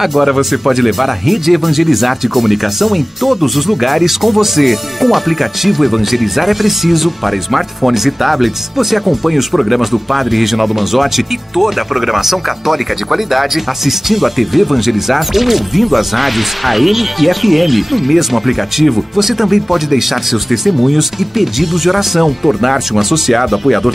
Agora você pode levar a rede Evangelizar de comunicação em todos os lugares com você. Com o aplicativo Evangelizar é Preciso para smartphones e tablets, você acompanha os programas do Padre Reginaldo Manzotti e toda a programação católica de qualidade assistindo a TV Evangelizar ou ouvindo as rádios AM e FM. No mesmo aplicativo, você também pode deixar seus testemunhos e pedidos de oração, tornar-se um associado apoiador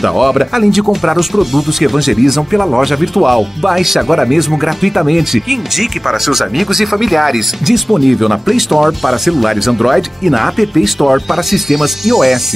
da obra, além de comprar os produtos que evangelizam pela loja virtual. Baixe agora mesmo gratuitamente indique Indique para seus amigos e familiares. Disponível na Play Store para celulares Android e na App Store para sistemas iOS.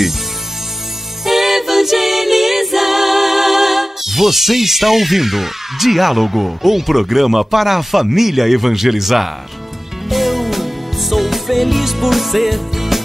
Evangeliza. Você está ouvindo Diálogo, um programa para a família evangelizar. Sou feliz por ser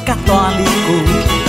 católico.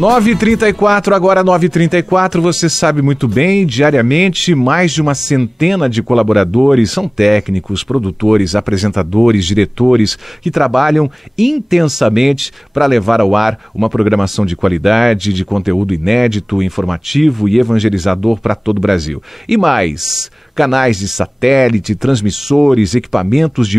9h34, agora 9h34, você sabe muito bem, diariamente mais de uma centena de colaboradores são técnicos, produtores, apresentadores, diretores que trabalham intensamente para levar ao ar uma programação de qualidade, de conteúdo inédito, informativo e evangelizador para todo o Brasil. E mais, canais de satélite, transmissores, equipamentos de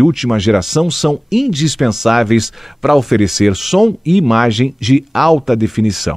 última geração são indispensáveis para oferecer som e imagem de alta definição.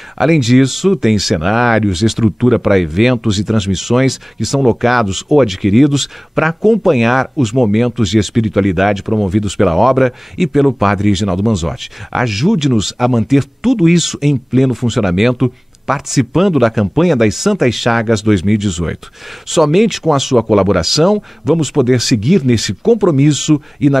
Além disso, tem cenários, estrutura para eventos e transmissões que são locados ou adquiridos para acompanhar os momentos de espiritualidade promovidos pela obra e pelo Padre Reginaldo Manzotti. Ajude-nos a manter tudo isso em pleno funcionamento participando da campanha das Santas Chagas 2018. Somente com a sua colaboração vamos poder seguir nesse compromisso e na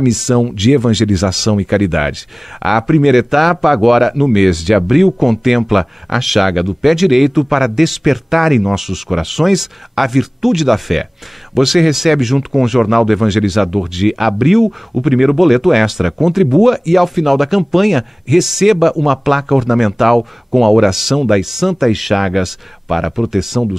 missão de evangelização e caridade. A primeira etapa, agora no mês de abril, contempla a chaga do pé direito para despertar em nossos corações a virtude da fé. Você recebe, junto com o Jornal do Evangelizador de abril, o primeiro boleto extra. Contribua e, ao final da campanha, receba uma placa ornamental com a oração das Santas Chagas para a proteção do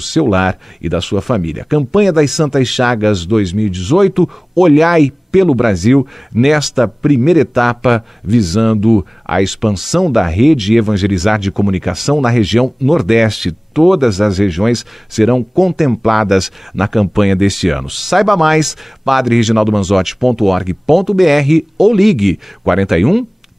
seu lar e da sua família. Campanha das Santas Chagas 2018, olhai pelo Brasil nesta primeira etapa, visando a expansão da rede Evangelizar de Comunicação na região Nordeste. Todas as regiões serão contempladas na campanha deste ano. Saiba mais, padrereginaldomanzotti.org.br ou ligue 41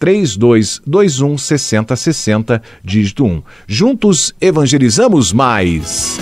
3221 6060, dígito 1. Juntos evangelizamos mais.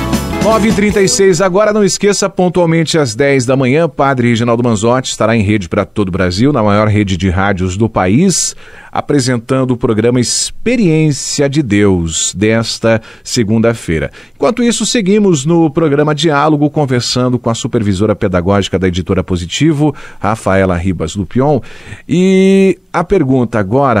9h36, agora não esqueça, pontualmente às 10 da manhã, Padre Reginaldo Manzotti estará em rede para todo o Brasil, na maior rede de rádios do país, apresentando o programa Experiência de Deus desta segunda-feira. Enquanto isso, seguimos no programa Diálogo, conversando com a supervisora pedagógica da editora Positivo, Rafaela Ribas Lupion. E a pergunta agora,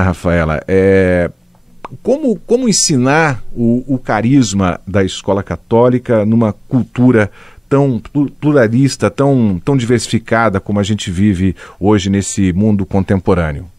Rafaela, é como, como ensinar o, o carisma da escola católica numa cultura tão pluralista, tão, tão diversificada como a gente vive hoje nesse mundo contemporâneo?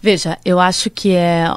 Veja, eu acho que é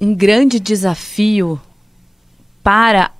um grande desafio para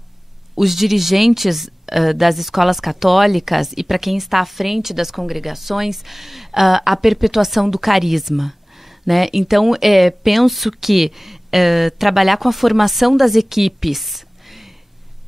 os dirigentes uh, das escolas católicas e para quem está à frente das congregações uh, a perpetuação do carisma. Né? Então, é, penso que uh, trabalhar com a formação das equipes,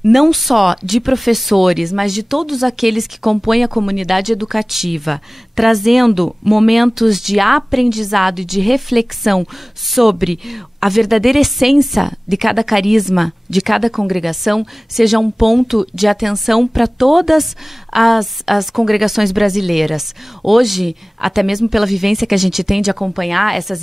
não só de professores, mas de todos aqueles que compõem a comunidade educativa, trazendo momentos de aprendizado e de reflexão sobre a verdadeira essência de cada carisma, de cada congregação, seja um ponto de atenção para todas as, as congregações brasileiras. Hoje, até mesmo pela vivência que a gente tem de acompanhar essas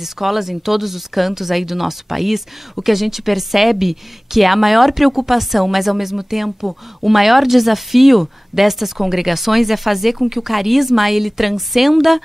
escolas em todos os cantos aí do nosso país, o que a gente percebe que é a maior preocupação, mas ao mesmo tempo o maior desafio destas congregações é fazer com que o carisma ele transcenda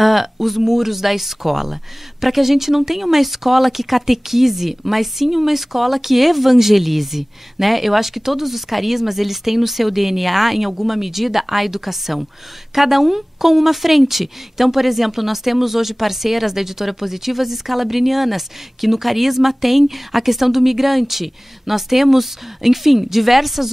uh, os muros da escola. Para que a gente não tenha uma escola que catequize, mas sim uma escola que evangelize. Né? Eu acho que todos os carismas eles têm no seu DNA, em alguma medida, a educação. Cada um com uma frente. Então, por exemplo, nós temos hoje parceiras da editora Positivas escalabrinianas, que no carisma tem a questão do migrante. Nós temos, enfim, diversas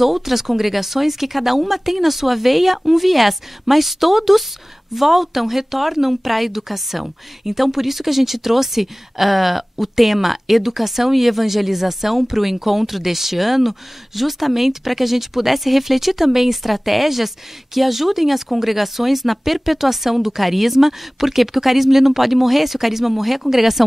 outras congregações que cada uma tem na sua veia um viés, mas todos voltam, retornam para a educação. Então, por isso que a gente trouxe uh, o tema educação e evangelização para o encontro deste ano, justamente para que a gente pudesse refletir também estratégias que ajudem as congregações na perpetuação do carisma. Por quê? Porque o carisma ele não pode morrer. Se o carisma morrer, a congregação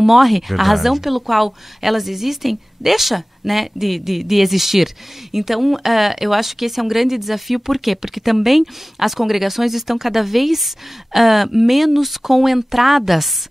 morre. Verdade. A razão pelo qual elas existem deixa né, de, de, de existir. Então, uh, eu acho que esse é um grande desafio. Por quê? Porque também as congregações estão cada vez uh, menos com entradas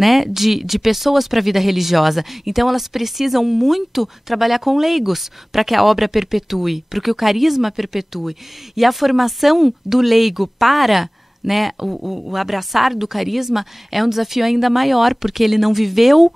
né, de, de pessoas para a vida religiosa. Então, elas precisam muito trabalhar com leigos para que a obra perpetue, para que o carisma perpetue. E a formação do leigo para né, o, o, o abraçar do carisma é um desafio ainda maior, porque ele não viveu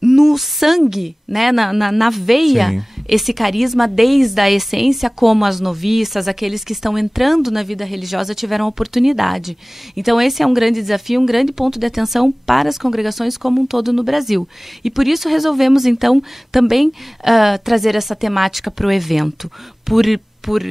no sangue, né, na, na, na veia, Sim. esse carisma desde a essência, como as noviças, aqueles que estão entrando na vida religiosa tiveram oportunidade. Então, esse é um grande desafio, um grande ponto de atenção para as congregações como um todo no Brasil. E por isso resolvemos, então, também uh, trazer essa temática para o evento, por, por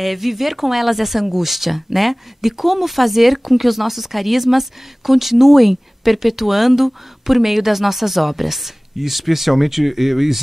é, viver com elas essa angústia, né? De como fazer com que os nossos carismas continuem perpetuando por meio das nossas obras. E especialmente,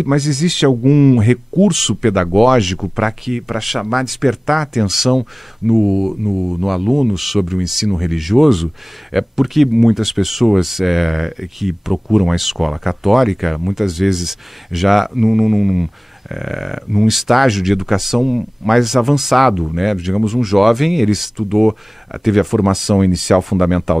mas existe algum recurso pedagógico para que para chamar, despertar atenção no, no, no, aluno sobre o ensino religioso? É porque muitas pessoas é, que procuram a escola católica, muitas vezes já num, num, num é, num estágio de educação mais avançado, né? Digamos, um jovem, ele estudou, teve a formação inicial fundamental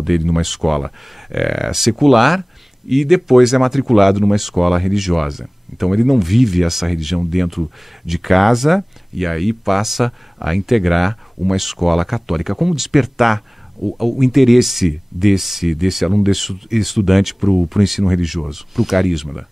dele numa escola é, secular e depois é matriculado numa escola religiosa. Então ele não vive essa religião dentro de casa e aí passa a integrar uma escola católica. Como despertar o, o interesse desse, desse aluno, desse estudante para o ensino religioso, para o carisma?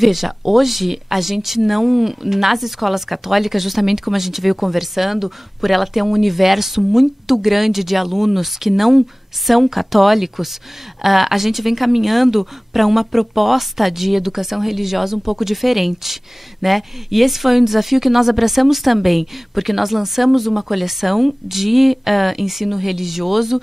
Veja, hoje a gente não, nas escolas católicas, justamente como a gente veio conversando, por ela ter um universo muito grande de alunos que não são católicos, uh, a gente vem caminhando para uma proposta de educação religiosa um pouco diferente, né? E esse foi um desafio que nós abraçamos também, porque nós lançamos uma coleção de uh, ensino religioso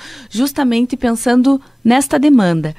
justamente pensando nesta demanda.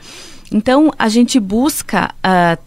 Então, a gente busca uh,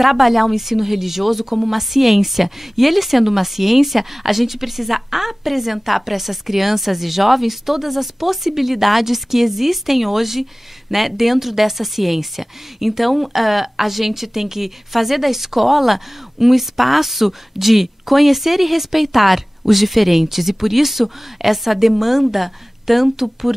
trabalhar o ensino religioso como uma ciência. E ele sendo uma ciência, a gente precisa apresentar para essas crianças e jovens todas as possibilidades que existem hoje né, dentro dessa ciência. Então, uh, a gente tem que fazer da escola um espaço de conhecer e respeitar os diferentes. E por isso, essa demanda tanto por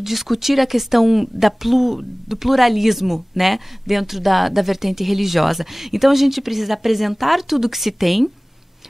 discutir a questão da plu, do pluralismo né, dentro da, da vertente religiosa. Então a gente precisa apresentar tudo que se tem,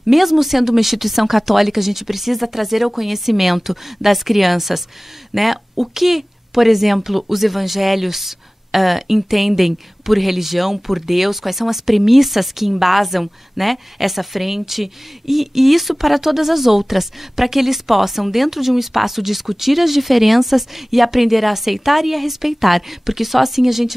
mesmo sendo uma instituição católica, a gente precisa trazer ao conhecimento das crianças né, o que, por exemplo, os evangelhos uh, entendem por religião, por Deus, quais são as premissas que embasam né, essa frente, e, e isso para todas as outras, para que eles possam, dentro de um espaço, discutir as diferenças e aprender a aceitar e a respeitar, porque só assim a gente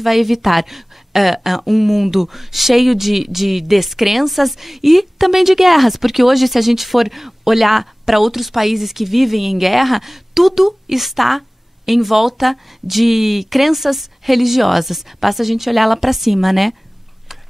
vai evitar Uh, uh, um mundo cheio de, de descrenças e também de guerras, porque hoje, se a gente for olhar para outros países que vivem em guerra, tudo está em volta de crenças religiosas. Basta a gente olhar lá para cima, né?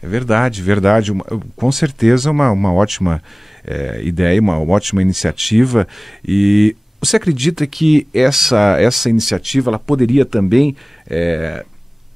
É verdade, verdade. Uma, com certeza uma, uma ótima é, ideia, uma ótima iniciativa. E você acredita que essa, essa iniciativa ela poderia também, é,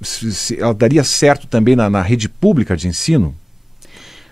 se, se, ela daria certo também na, na rede pública de ensino?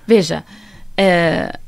Veja, é,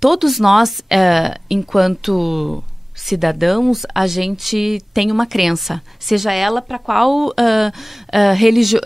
todos nós, é, enquanto cidadãos, a gente tem uma crença, seja ela para qual uh, uh, religião,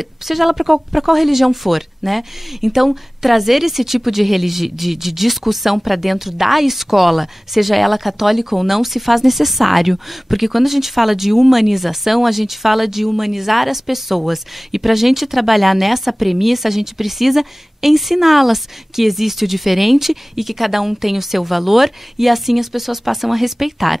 seja ela para qual, qual religião for, né? Então trazer esse tipo de, de, de discussão para dentro da escola, seja ela católica ou não, se faz necessário, porque quando a gente fala de humanização, a gente fala de humanizar as pessoas e para a gente trabalhar nessa premissa, a gente precisa ensiná-las que existe o diferente e que cada um tem o seu valor e assim as pessoas passam a respeitar.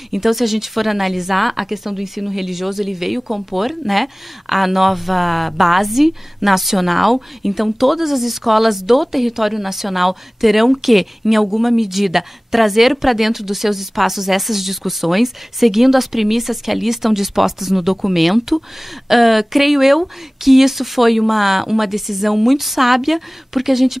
Então, se a gente for analisar a questão do ensino religioso, ele veio compor, né, a nova base nacional. Então, todas as escolas do território nacional terão que, em alguma medida, trazer para dentro dos seus espaços essas discussões, seguindo as premissas que ali estão dispostas no documento. Uh, creio eu que isso foi uma, uma decisão muito sábia, porque a gente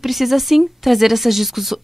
precisa sim trazer essas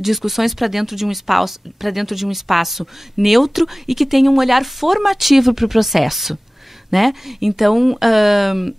discussões para dentro de um espaço, para dentro de um espaço neutro e que tenha um olhar formativo para o processo, né? Então uh,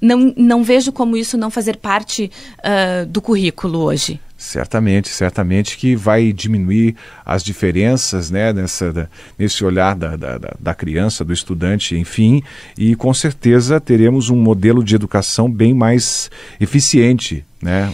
não, não vejo como isso não fazer parte uh, do currículo hoje. Certamente, certamente que vai diminuir as diferenças né, nessa, da, nesse olhar da, da, da, criança, do estudante, enfim, e com certeza teremos um modelo de educação bem mais eficiente. Né?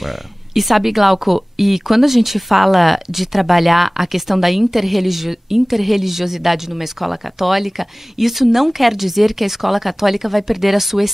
E sabe, Glauco, e quando a gente fala de trabalhar a questão da interreligio interreligiosidade numa escola católica, isso não quer dizer que a escola católica vai perder a sua,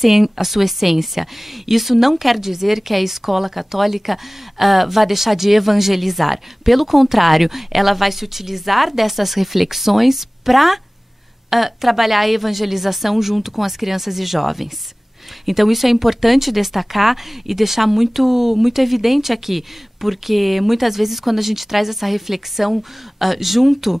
a sua essência. Isso não quer dizer que a escola católica uh, vai deixar de evangelizar. Pelo contrário, ela vai se utilizar dessas reflexões para uh, trabalhar a evangelização junto com as crianças e jovens. Então isso é importante destacar e deixar muito muito evidente aqui, porque muitas vezes quando a gente traz essa reflexão uh, junto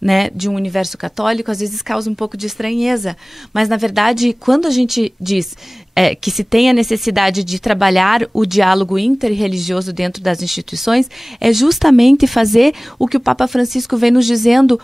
né, de um universo católico, às vezes causa um pouco de estranheza. Mas, na verdade, quando a gente diz é, que se tem a necessidade de trabalhar o diálogo interreligioso dentro das instituições, é justamente fazer o que o Papa Francisco vem nos dizendo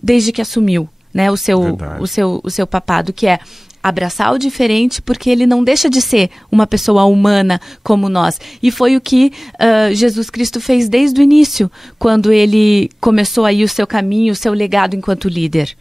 desde que assumiu né, o, seu, o, seu, o seu papado, que é abraçar o diferente, porque ele não deixa de ser uma pessoa humana como nós. E foi o que uh, Jesus Cristo fez desde o início, quando ele começou aí o seu caminho, o seu legado enquanto líder.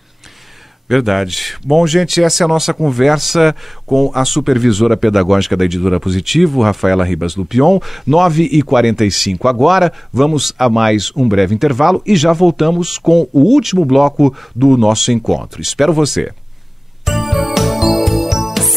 Verdade. Bom, gente, essa é a nossa conversa com a supervisora pedagógica da Editora Positivo, Rafaela Ribas Lupion, 9h45 agora. Vamos a mais um breve intervalo e já voltamos com o último bloco do nosso encontro. Espero você.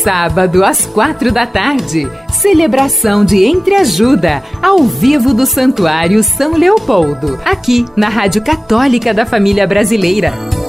Sábado às quatro da tarde, celebração de Entreajuda, ao vivo do Santuário São Leopoldo, aqui na Rádio Católica da Família Brasileira.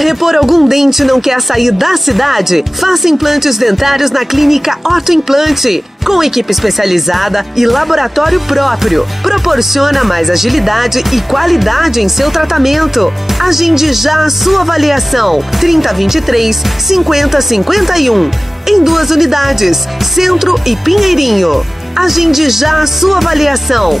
Repor algum dente não quer sair da cidade? Faça implantes dentários na clínica Orto Implante com equipe especializada e laboratório próprio. Proporciona mais agilidade e qualidade em seu tratamento. Agende já a sua avaliação. 3023 5051. Em duas unidades, Centro e Pinheirinho. Agende já a sua avaliação.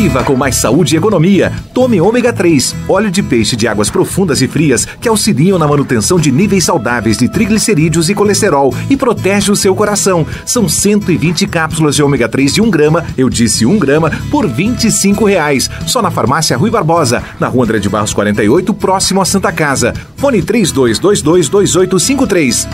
Viva com mais saúde e economia. Tome ômega 3, óleo de peixe de águas profundas e frias que auxiliam na manutenção de níveis saudáveis de triglicerídeos e colesterol e protege o seu coração. São 120 cápsulas de ômega 3 de 1 grama, eu disse 1 grama, por 25 reais. Só na farmácia Rui Barbosa, na rua André de Barros 48, próximo à Santa Casa. Fone 3222-2853.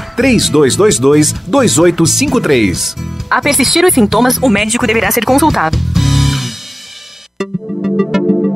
3222-2853. A persistir os sintomas, o médico deverá ser consultado. thank you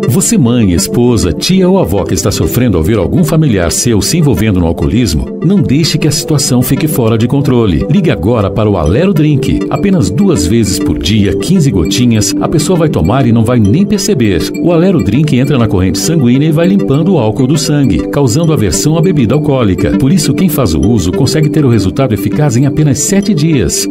Você, mãe, esposa, tia ou avó que está sofrendo ao ver algum familiar seu se envolvendo no alcoolismo, não deixe que a situação fique fora de controle. Ligue agora para o Alero Drink. Apenas duas vezes por dia, 15 gotinhas, a pessoa vai tomar e não vai nem perceber. O Alero Drink entra na corrente sanguínea e vai limpando o álcool do sangue, causando aversão à bebida alcoólica. Por isso, quem faz o uso consegue ter o resultado eficaz em apenas 7 dias.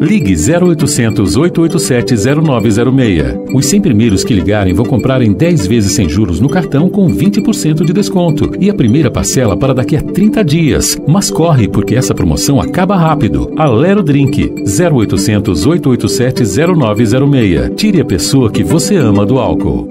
Ligue 0800 887 0906. Os 100 primeiros que ligarem vão comprar em 10 vezes sem juros no cartão com 20% de desconto e a primeira parcela para daqui a 30 dias. Mas corre porque essa promoção acaba rápido. Alero Drink 0800 887 0906. Tire a pessoa que você ama do álcool.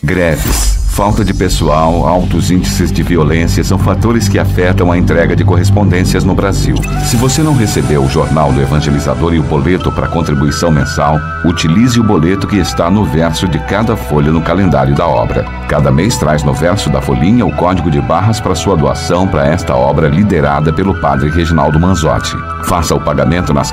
Greves, falta de pessoal, altos índices de violência são fatores que afetam a entrega de correspondências no Brasil. Se você não recebeu o Jornal do Evangelizador e o boleto para contribuição mensal, utilize o boleto que está no verso de cada folha no calendário da obra. Cada mês traz no verso da folhinha o código de barras para sua doação para esta obra liderada pelo padre Reginaldo Manzotti. Faça o pagamento nas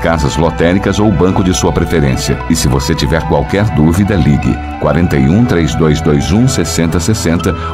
casas lotéricas ou banco de sua preferência. E se você tiver qualquer dúvida, ligue 41 3221 6060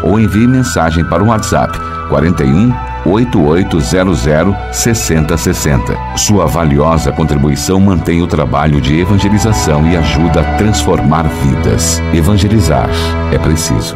ou envie mensagem para o WhatsApp 41 8800 6060. Sua valiosa contribuição mantém o trabalho de evangelização e ajuda a transformar vidas. Evangelizar é preciso.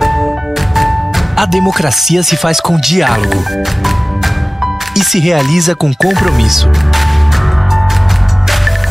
A democracia se faz com diálogo e se realiza com compromisso.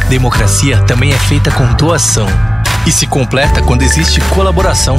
Democracia também é feita com doação e se completa quando existe colaboração.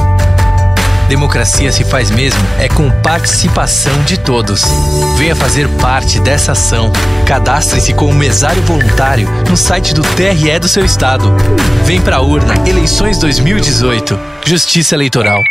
Democracia se faz mesmo é com participação de todos. Venha fazer parte dessa ação. Cadastre-se como mesário voluntário no site do TRE do seu estado. Vem pra urna. Eleições 2018. Justiça Eleitoral.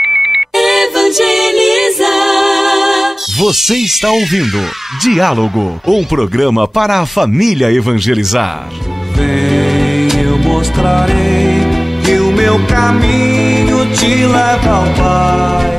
Você está ouvindo Diálogo, um programa para a família evangelizar. Vem, eu mostrarei que o meu caminho te leva ao Pai.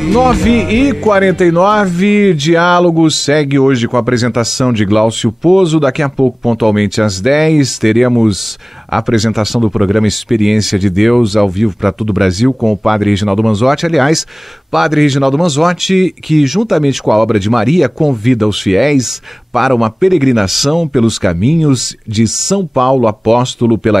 9 e 49 Diálogo segue hoje com a apresentação de Glaucio Pozo. Daqui a pouco, pontualmente às 10, teremos a apresentação do programa Experiência de Deus ao vivo para todo o Brasil com o Padre Reginaldo Manzotti. Aliás, Padre Reginaldo Manzotti, que juntamente com a obra de Maria convida os fiéis para uma peregrinação pelos caminhos de São Paulo Apóstolo pela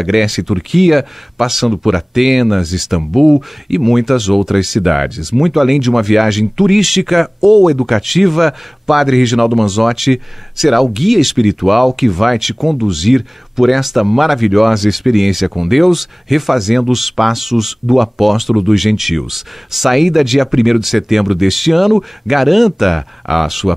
Grécia e Turquia, passando por Atenas, Istambul e muitas outras cidades. Muito além de uma viagem turística ou educativa, Padre Reginaldo Manzotti será o guia espiritual que vai te conduzir por esta maravilhosa experiência com Deus, refazendo os passos do apóstolo dos gentios. Saída dia 1 de setembro deste ano, garanta a sua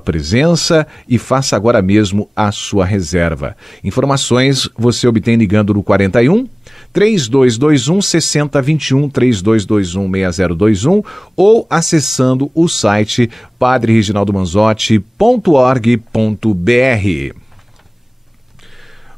presença e faça agora mesmo a sua reserva. Informações você obtém ligando no 41 3221 6021 3221 6021 ou acessando o site padrereginaldomanzotti.org.br.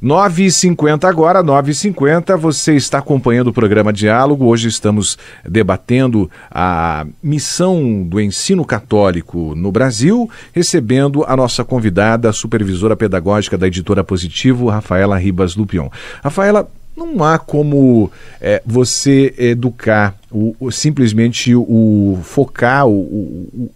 9h50 agora, 9h50, você está acompanhando o programa Diálogo. Hoje estamos debatendo a missão do ensino católico no Brasil, recebendo a nossa convidada, a supervisora pedagógica da editora Positivo, Rafaela Ribas Lupion. Rafaela, não há como é, você educar o, o, simplesmente o focar o, o,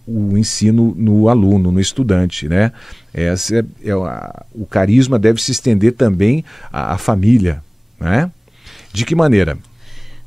o, ensino no aluno, no estudante, né? Essa é, é a, o carisma deve se estender também à, à família, né? De que maneira?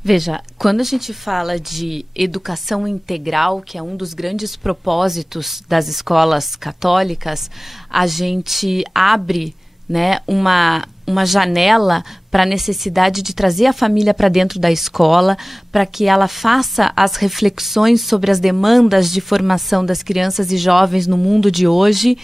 Veja, quando a gente fala de educação integral, que é um dos grandes propósitos das escolas católicas, a gente abre né, uma, uma janela para a necessidade de trazer a família para dentro da escola, para que ela faça as reflexões sobre as demandas de formação das crianças e jovens no mundo de hoje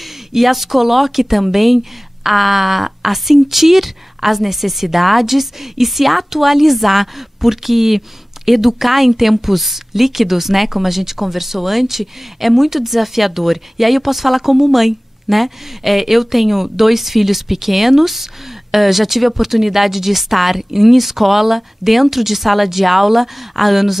e as coloque também a, a sentir as necessidades e se atualizar, porque educar em tempos líquidos, né, como a gente conversou antes, é muito desafiador. E aí eu posso falar como mãe, né? É, eu tenho dois filhos pequenos, uh, já tive a oportunidade de estar em escola, dentro de sala de aula, há anos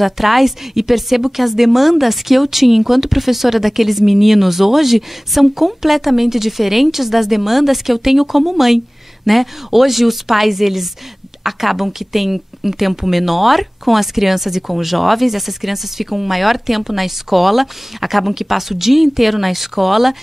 atrás, e percebo que as demandas que eu tinha enquanto professora daqueles meninos hoje são completamente diferentes das demandas que eu tenho como mãe. Né? Hoje os pais eles acabam que têm um tempo menor com as crianças e com os jovens. Essas crianças ficam um maior tempo na escola, acabam que passam o dia inteiro na escola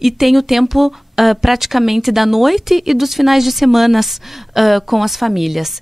e tem o tempo uh, praticamente da noite e dos finais de semanas uh, com as famílias.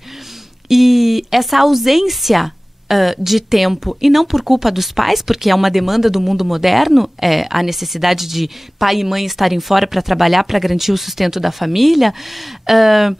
E essa ausência Uh, de tempo, e não por culpa dos pais, porque é uma demanda do mundo moderno, é, a necessidade de pai e mãe estarem fora para trabalhar, para garantir o sustento da família. Uh,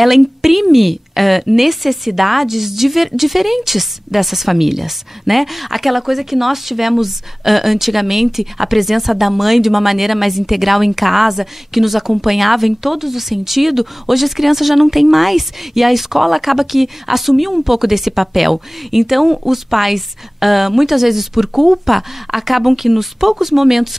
ela imprime uh, necessidades diver, diferentes dessas famílias, né? Aquela coisa que nós tivemos uh, antigamente, a presença da mãe de uma maneira mais integral em casa, que nos acompanhava em todos os sentidos, hoje as crianças já não têm mais e a escola acaba que assumiu um pouco desse papel. Então, os pais, uh, muitas vezes por culpa, acabam que nos poucos momentos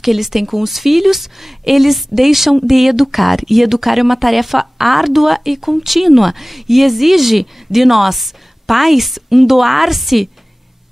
que eles têm com os filhos, eles deixam de educar. E educar é uma tarefa árdua e contínua contínua e exige de nós, pais, um doar-se,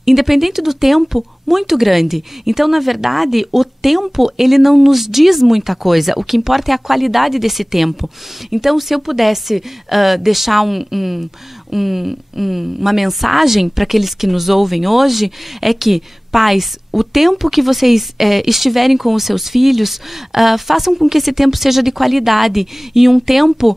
independente do tempo, muito grande. Então, na verdade, o tempo ele não nos diz muita coisa. O que importa é a qualidade desse tempo. Então, se eu pudesse uh, deixar um, um, um, uma mensagem para aqueles que nos ouvem hoje, é que pais, o tempo que vocês eh, estiverem com os seus filhos, uh, façam com que esse tempo seja de qualidade e um tempo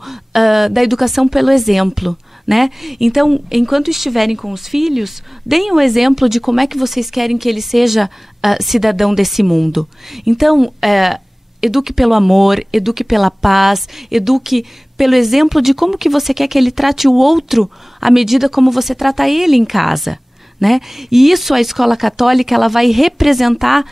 uh, da educação pelo exemplo né? Então, enquanto estiverem com os filhos, deem o exemplo de como é que vocês querem que ele seja uh, cidadão desse mundo. Então, uh, eduque pelo amor, eduque pela paz, eduque pelo exemplo de como que você quer que ele trate o outro à medida como você trata ele em casa. Né? E isso a escola católica ela vai representar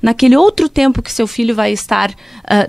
naquele outro tempo que seu filho vai estar uh,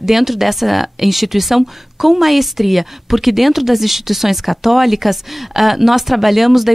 dentro dessa instituição com maestria, porque dentro das instituições católicas uh, nós trabalhamos da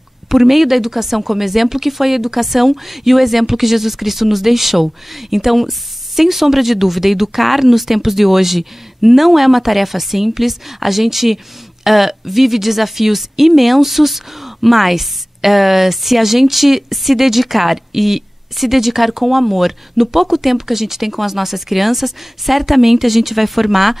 por meio da educação como exemplo, que foi a educação e o exemplo que Jesus Cristo nos deixou. Então, sem sombra de dúvida, educar nos tempos de hoje não é uma tarefa simples. A gente uh, vive desafios imensos, mas uh, se a gente se dedicar e se dedicar com amor. No pouco tempo que a gente tem com as nossas crianças, certamente a gente vai formar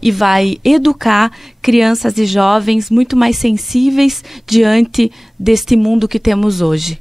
e vai educar crianças e jovens muito mais sensíveis diante deste mundo que temos hoje.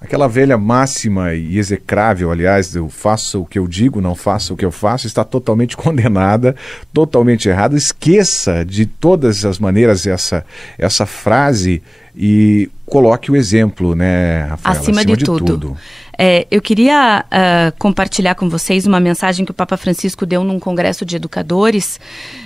Aquela velha máxima e execrável, aliás, eu faço o que eu digo, não faço o que eu faço, está totalmente condenada, totalmente errada. Esqueça de todas as maneiras essa, essa frase e coloque o exemplo, né, Rafaela? Acima, acima de, de, tudo. tudo. É, eu queria uh, compartilhar com vocês uma mensagem que o Papa Francisco deu num congresso de educadores.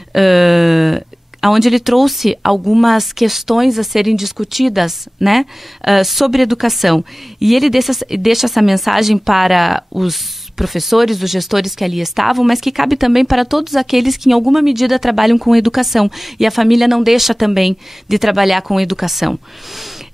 Uh, onde ele trouxe algumas questões a serem discutidas né, uh, sobre educação. E ele deixa, deixa essa mensagem para os professores, os gestores que ali estavam, mas que cabe também para todos aqueles que em alguma medida trabalham com educação. E a família não deixa também de trabalhar com educação.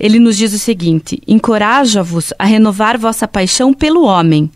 Ele nos diz o seguinte: encoraja-vos a renovar vossa paixão pelo homem.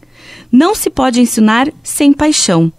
Não se pode ensinar sem paixão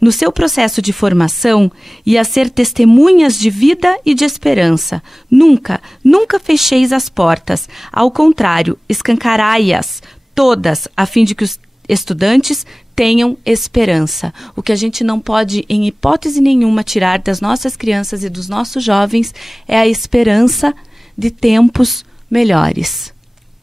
no seu processo de formação e a ser testemunhas de vida e de esperança. Nunca, nunca fecheis as portas. Ao contrário, escancarai-as todas, a fim de que os estudantes tenham esperança. O que a gente não pode, em hipótese nenhuma, tirar das nossas crianças e dos nossos jovens é a esperança de tempos melhores.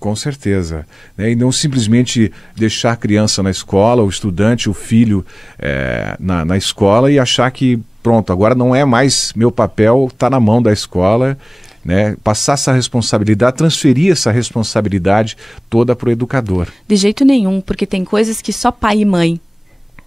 Com certeza. Né? E não simplesmente deixar a criança na escola, o estudante, o filho é, na, na escola e achar que, pronto, agora não é mais meu papel, está na mão da escola. Né? Passar essa responsabilidade, transferir essa responsabilidade toda para o educador. De jeito nenhum, porque tem coisas que só pai e mãe,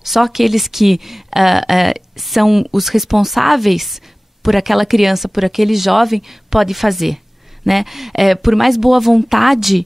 só aqueles que uh, uh, são os responsáveis por aquela criança, por aquele jovem, pode fazer né? É, por mais boa vontade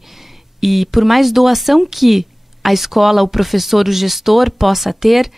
e por mais doação que a escola, o professor, o gestor possa ter,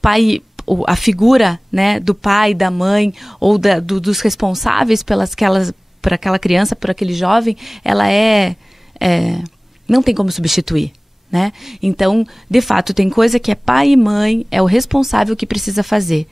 pai, a figura né, do pai, da mãe ou da, do, dos responsáveis pelas aquelas, por aquela criança, por aquele jovem, ela é, é não tem como substituir. Né? Então, de fato, tem coisa que é pai e mãe, é o responsável que precisa fazer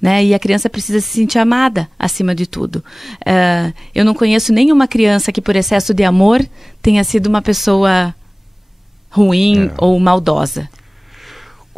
né? E a criança precisa se sentir amada acima de tudo. Uh, eu não conheço nenhuma criança que por excesso de amor tenha sido uma pessoa ruim é. ou maldosa.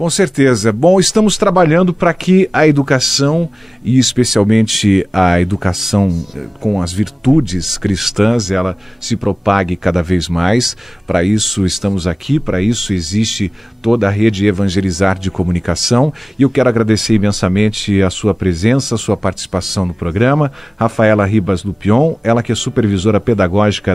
Com certeza. Bom, estamos trabalhando para que a educação, e especialmente a educação eh, com as virtudes cristãs, ela se propague cada vez mais. Para isso estamos aqui, para isso existe toda a rede Evangelizar de Comunicação. E eu quero agradecer imensamente a sua presença, a sua participação no programa. Rafaela Ribas Lupion, ela que é supervisora pedagógica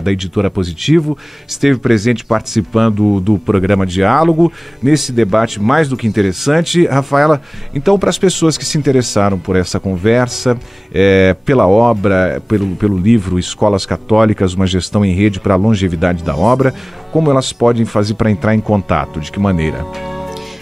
da editora Positivo, esteve presente participando do programa Diálogo, nesse debate mais do que interessante. Rafaela, então, para as pessoas que se interessaram por essa conversa, é, pela obra, pelo, pelo livro Escolas Católicas, uma gestão em rede para a longevidade da obra, como elas podem fazer para entrar em contato? De que maneira?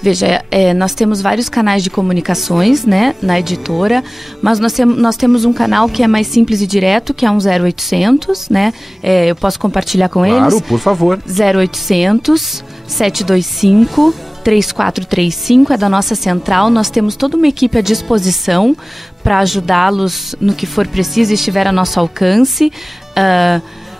Veja, é, nós temos vários canais de comunicações, né, na editora, mas nós, tem, nós temos um canal que é mais simples e direto, que é um 0800, né, é, eu posso compartilhar com claro, eles. Claro, por favor. 0800 725 3435 é da nossa central. Nós temos toda uma equipe à disposição para ajudá-los no que for preciso e estiver a nosso alcance. Uh,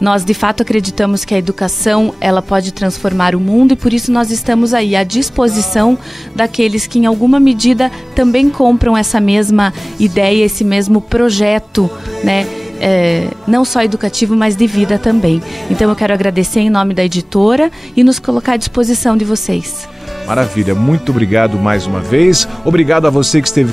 nós de fato acreditamos que a educação ela pode transformar o mundo e por isso nós estamos aí à disposição daqueles que em alguma medida também compram essa mesma ideia, esse mesmo projeto, né? É, não só educativo, mas de vida também. Então eu quero agradecer em nome da editora e nos colocar à disposição de vocês. Maravilha, muito obrigado mais uma vez. Obrigado a você que esteve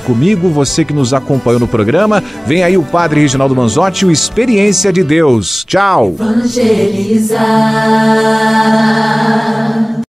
comigo, você que nos acompanhou no programa. Vem aí o Padre Reginaldo Manzotti, o Experiência de Deus. Tchau. Evangelizar.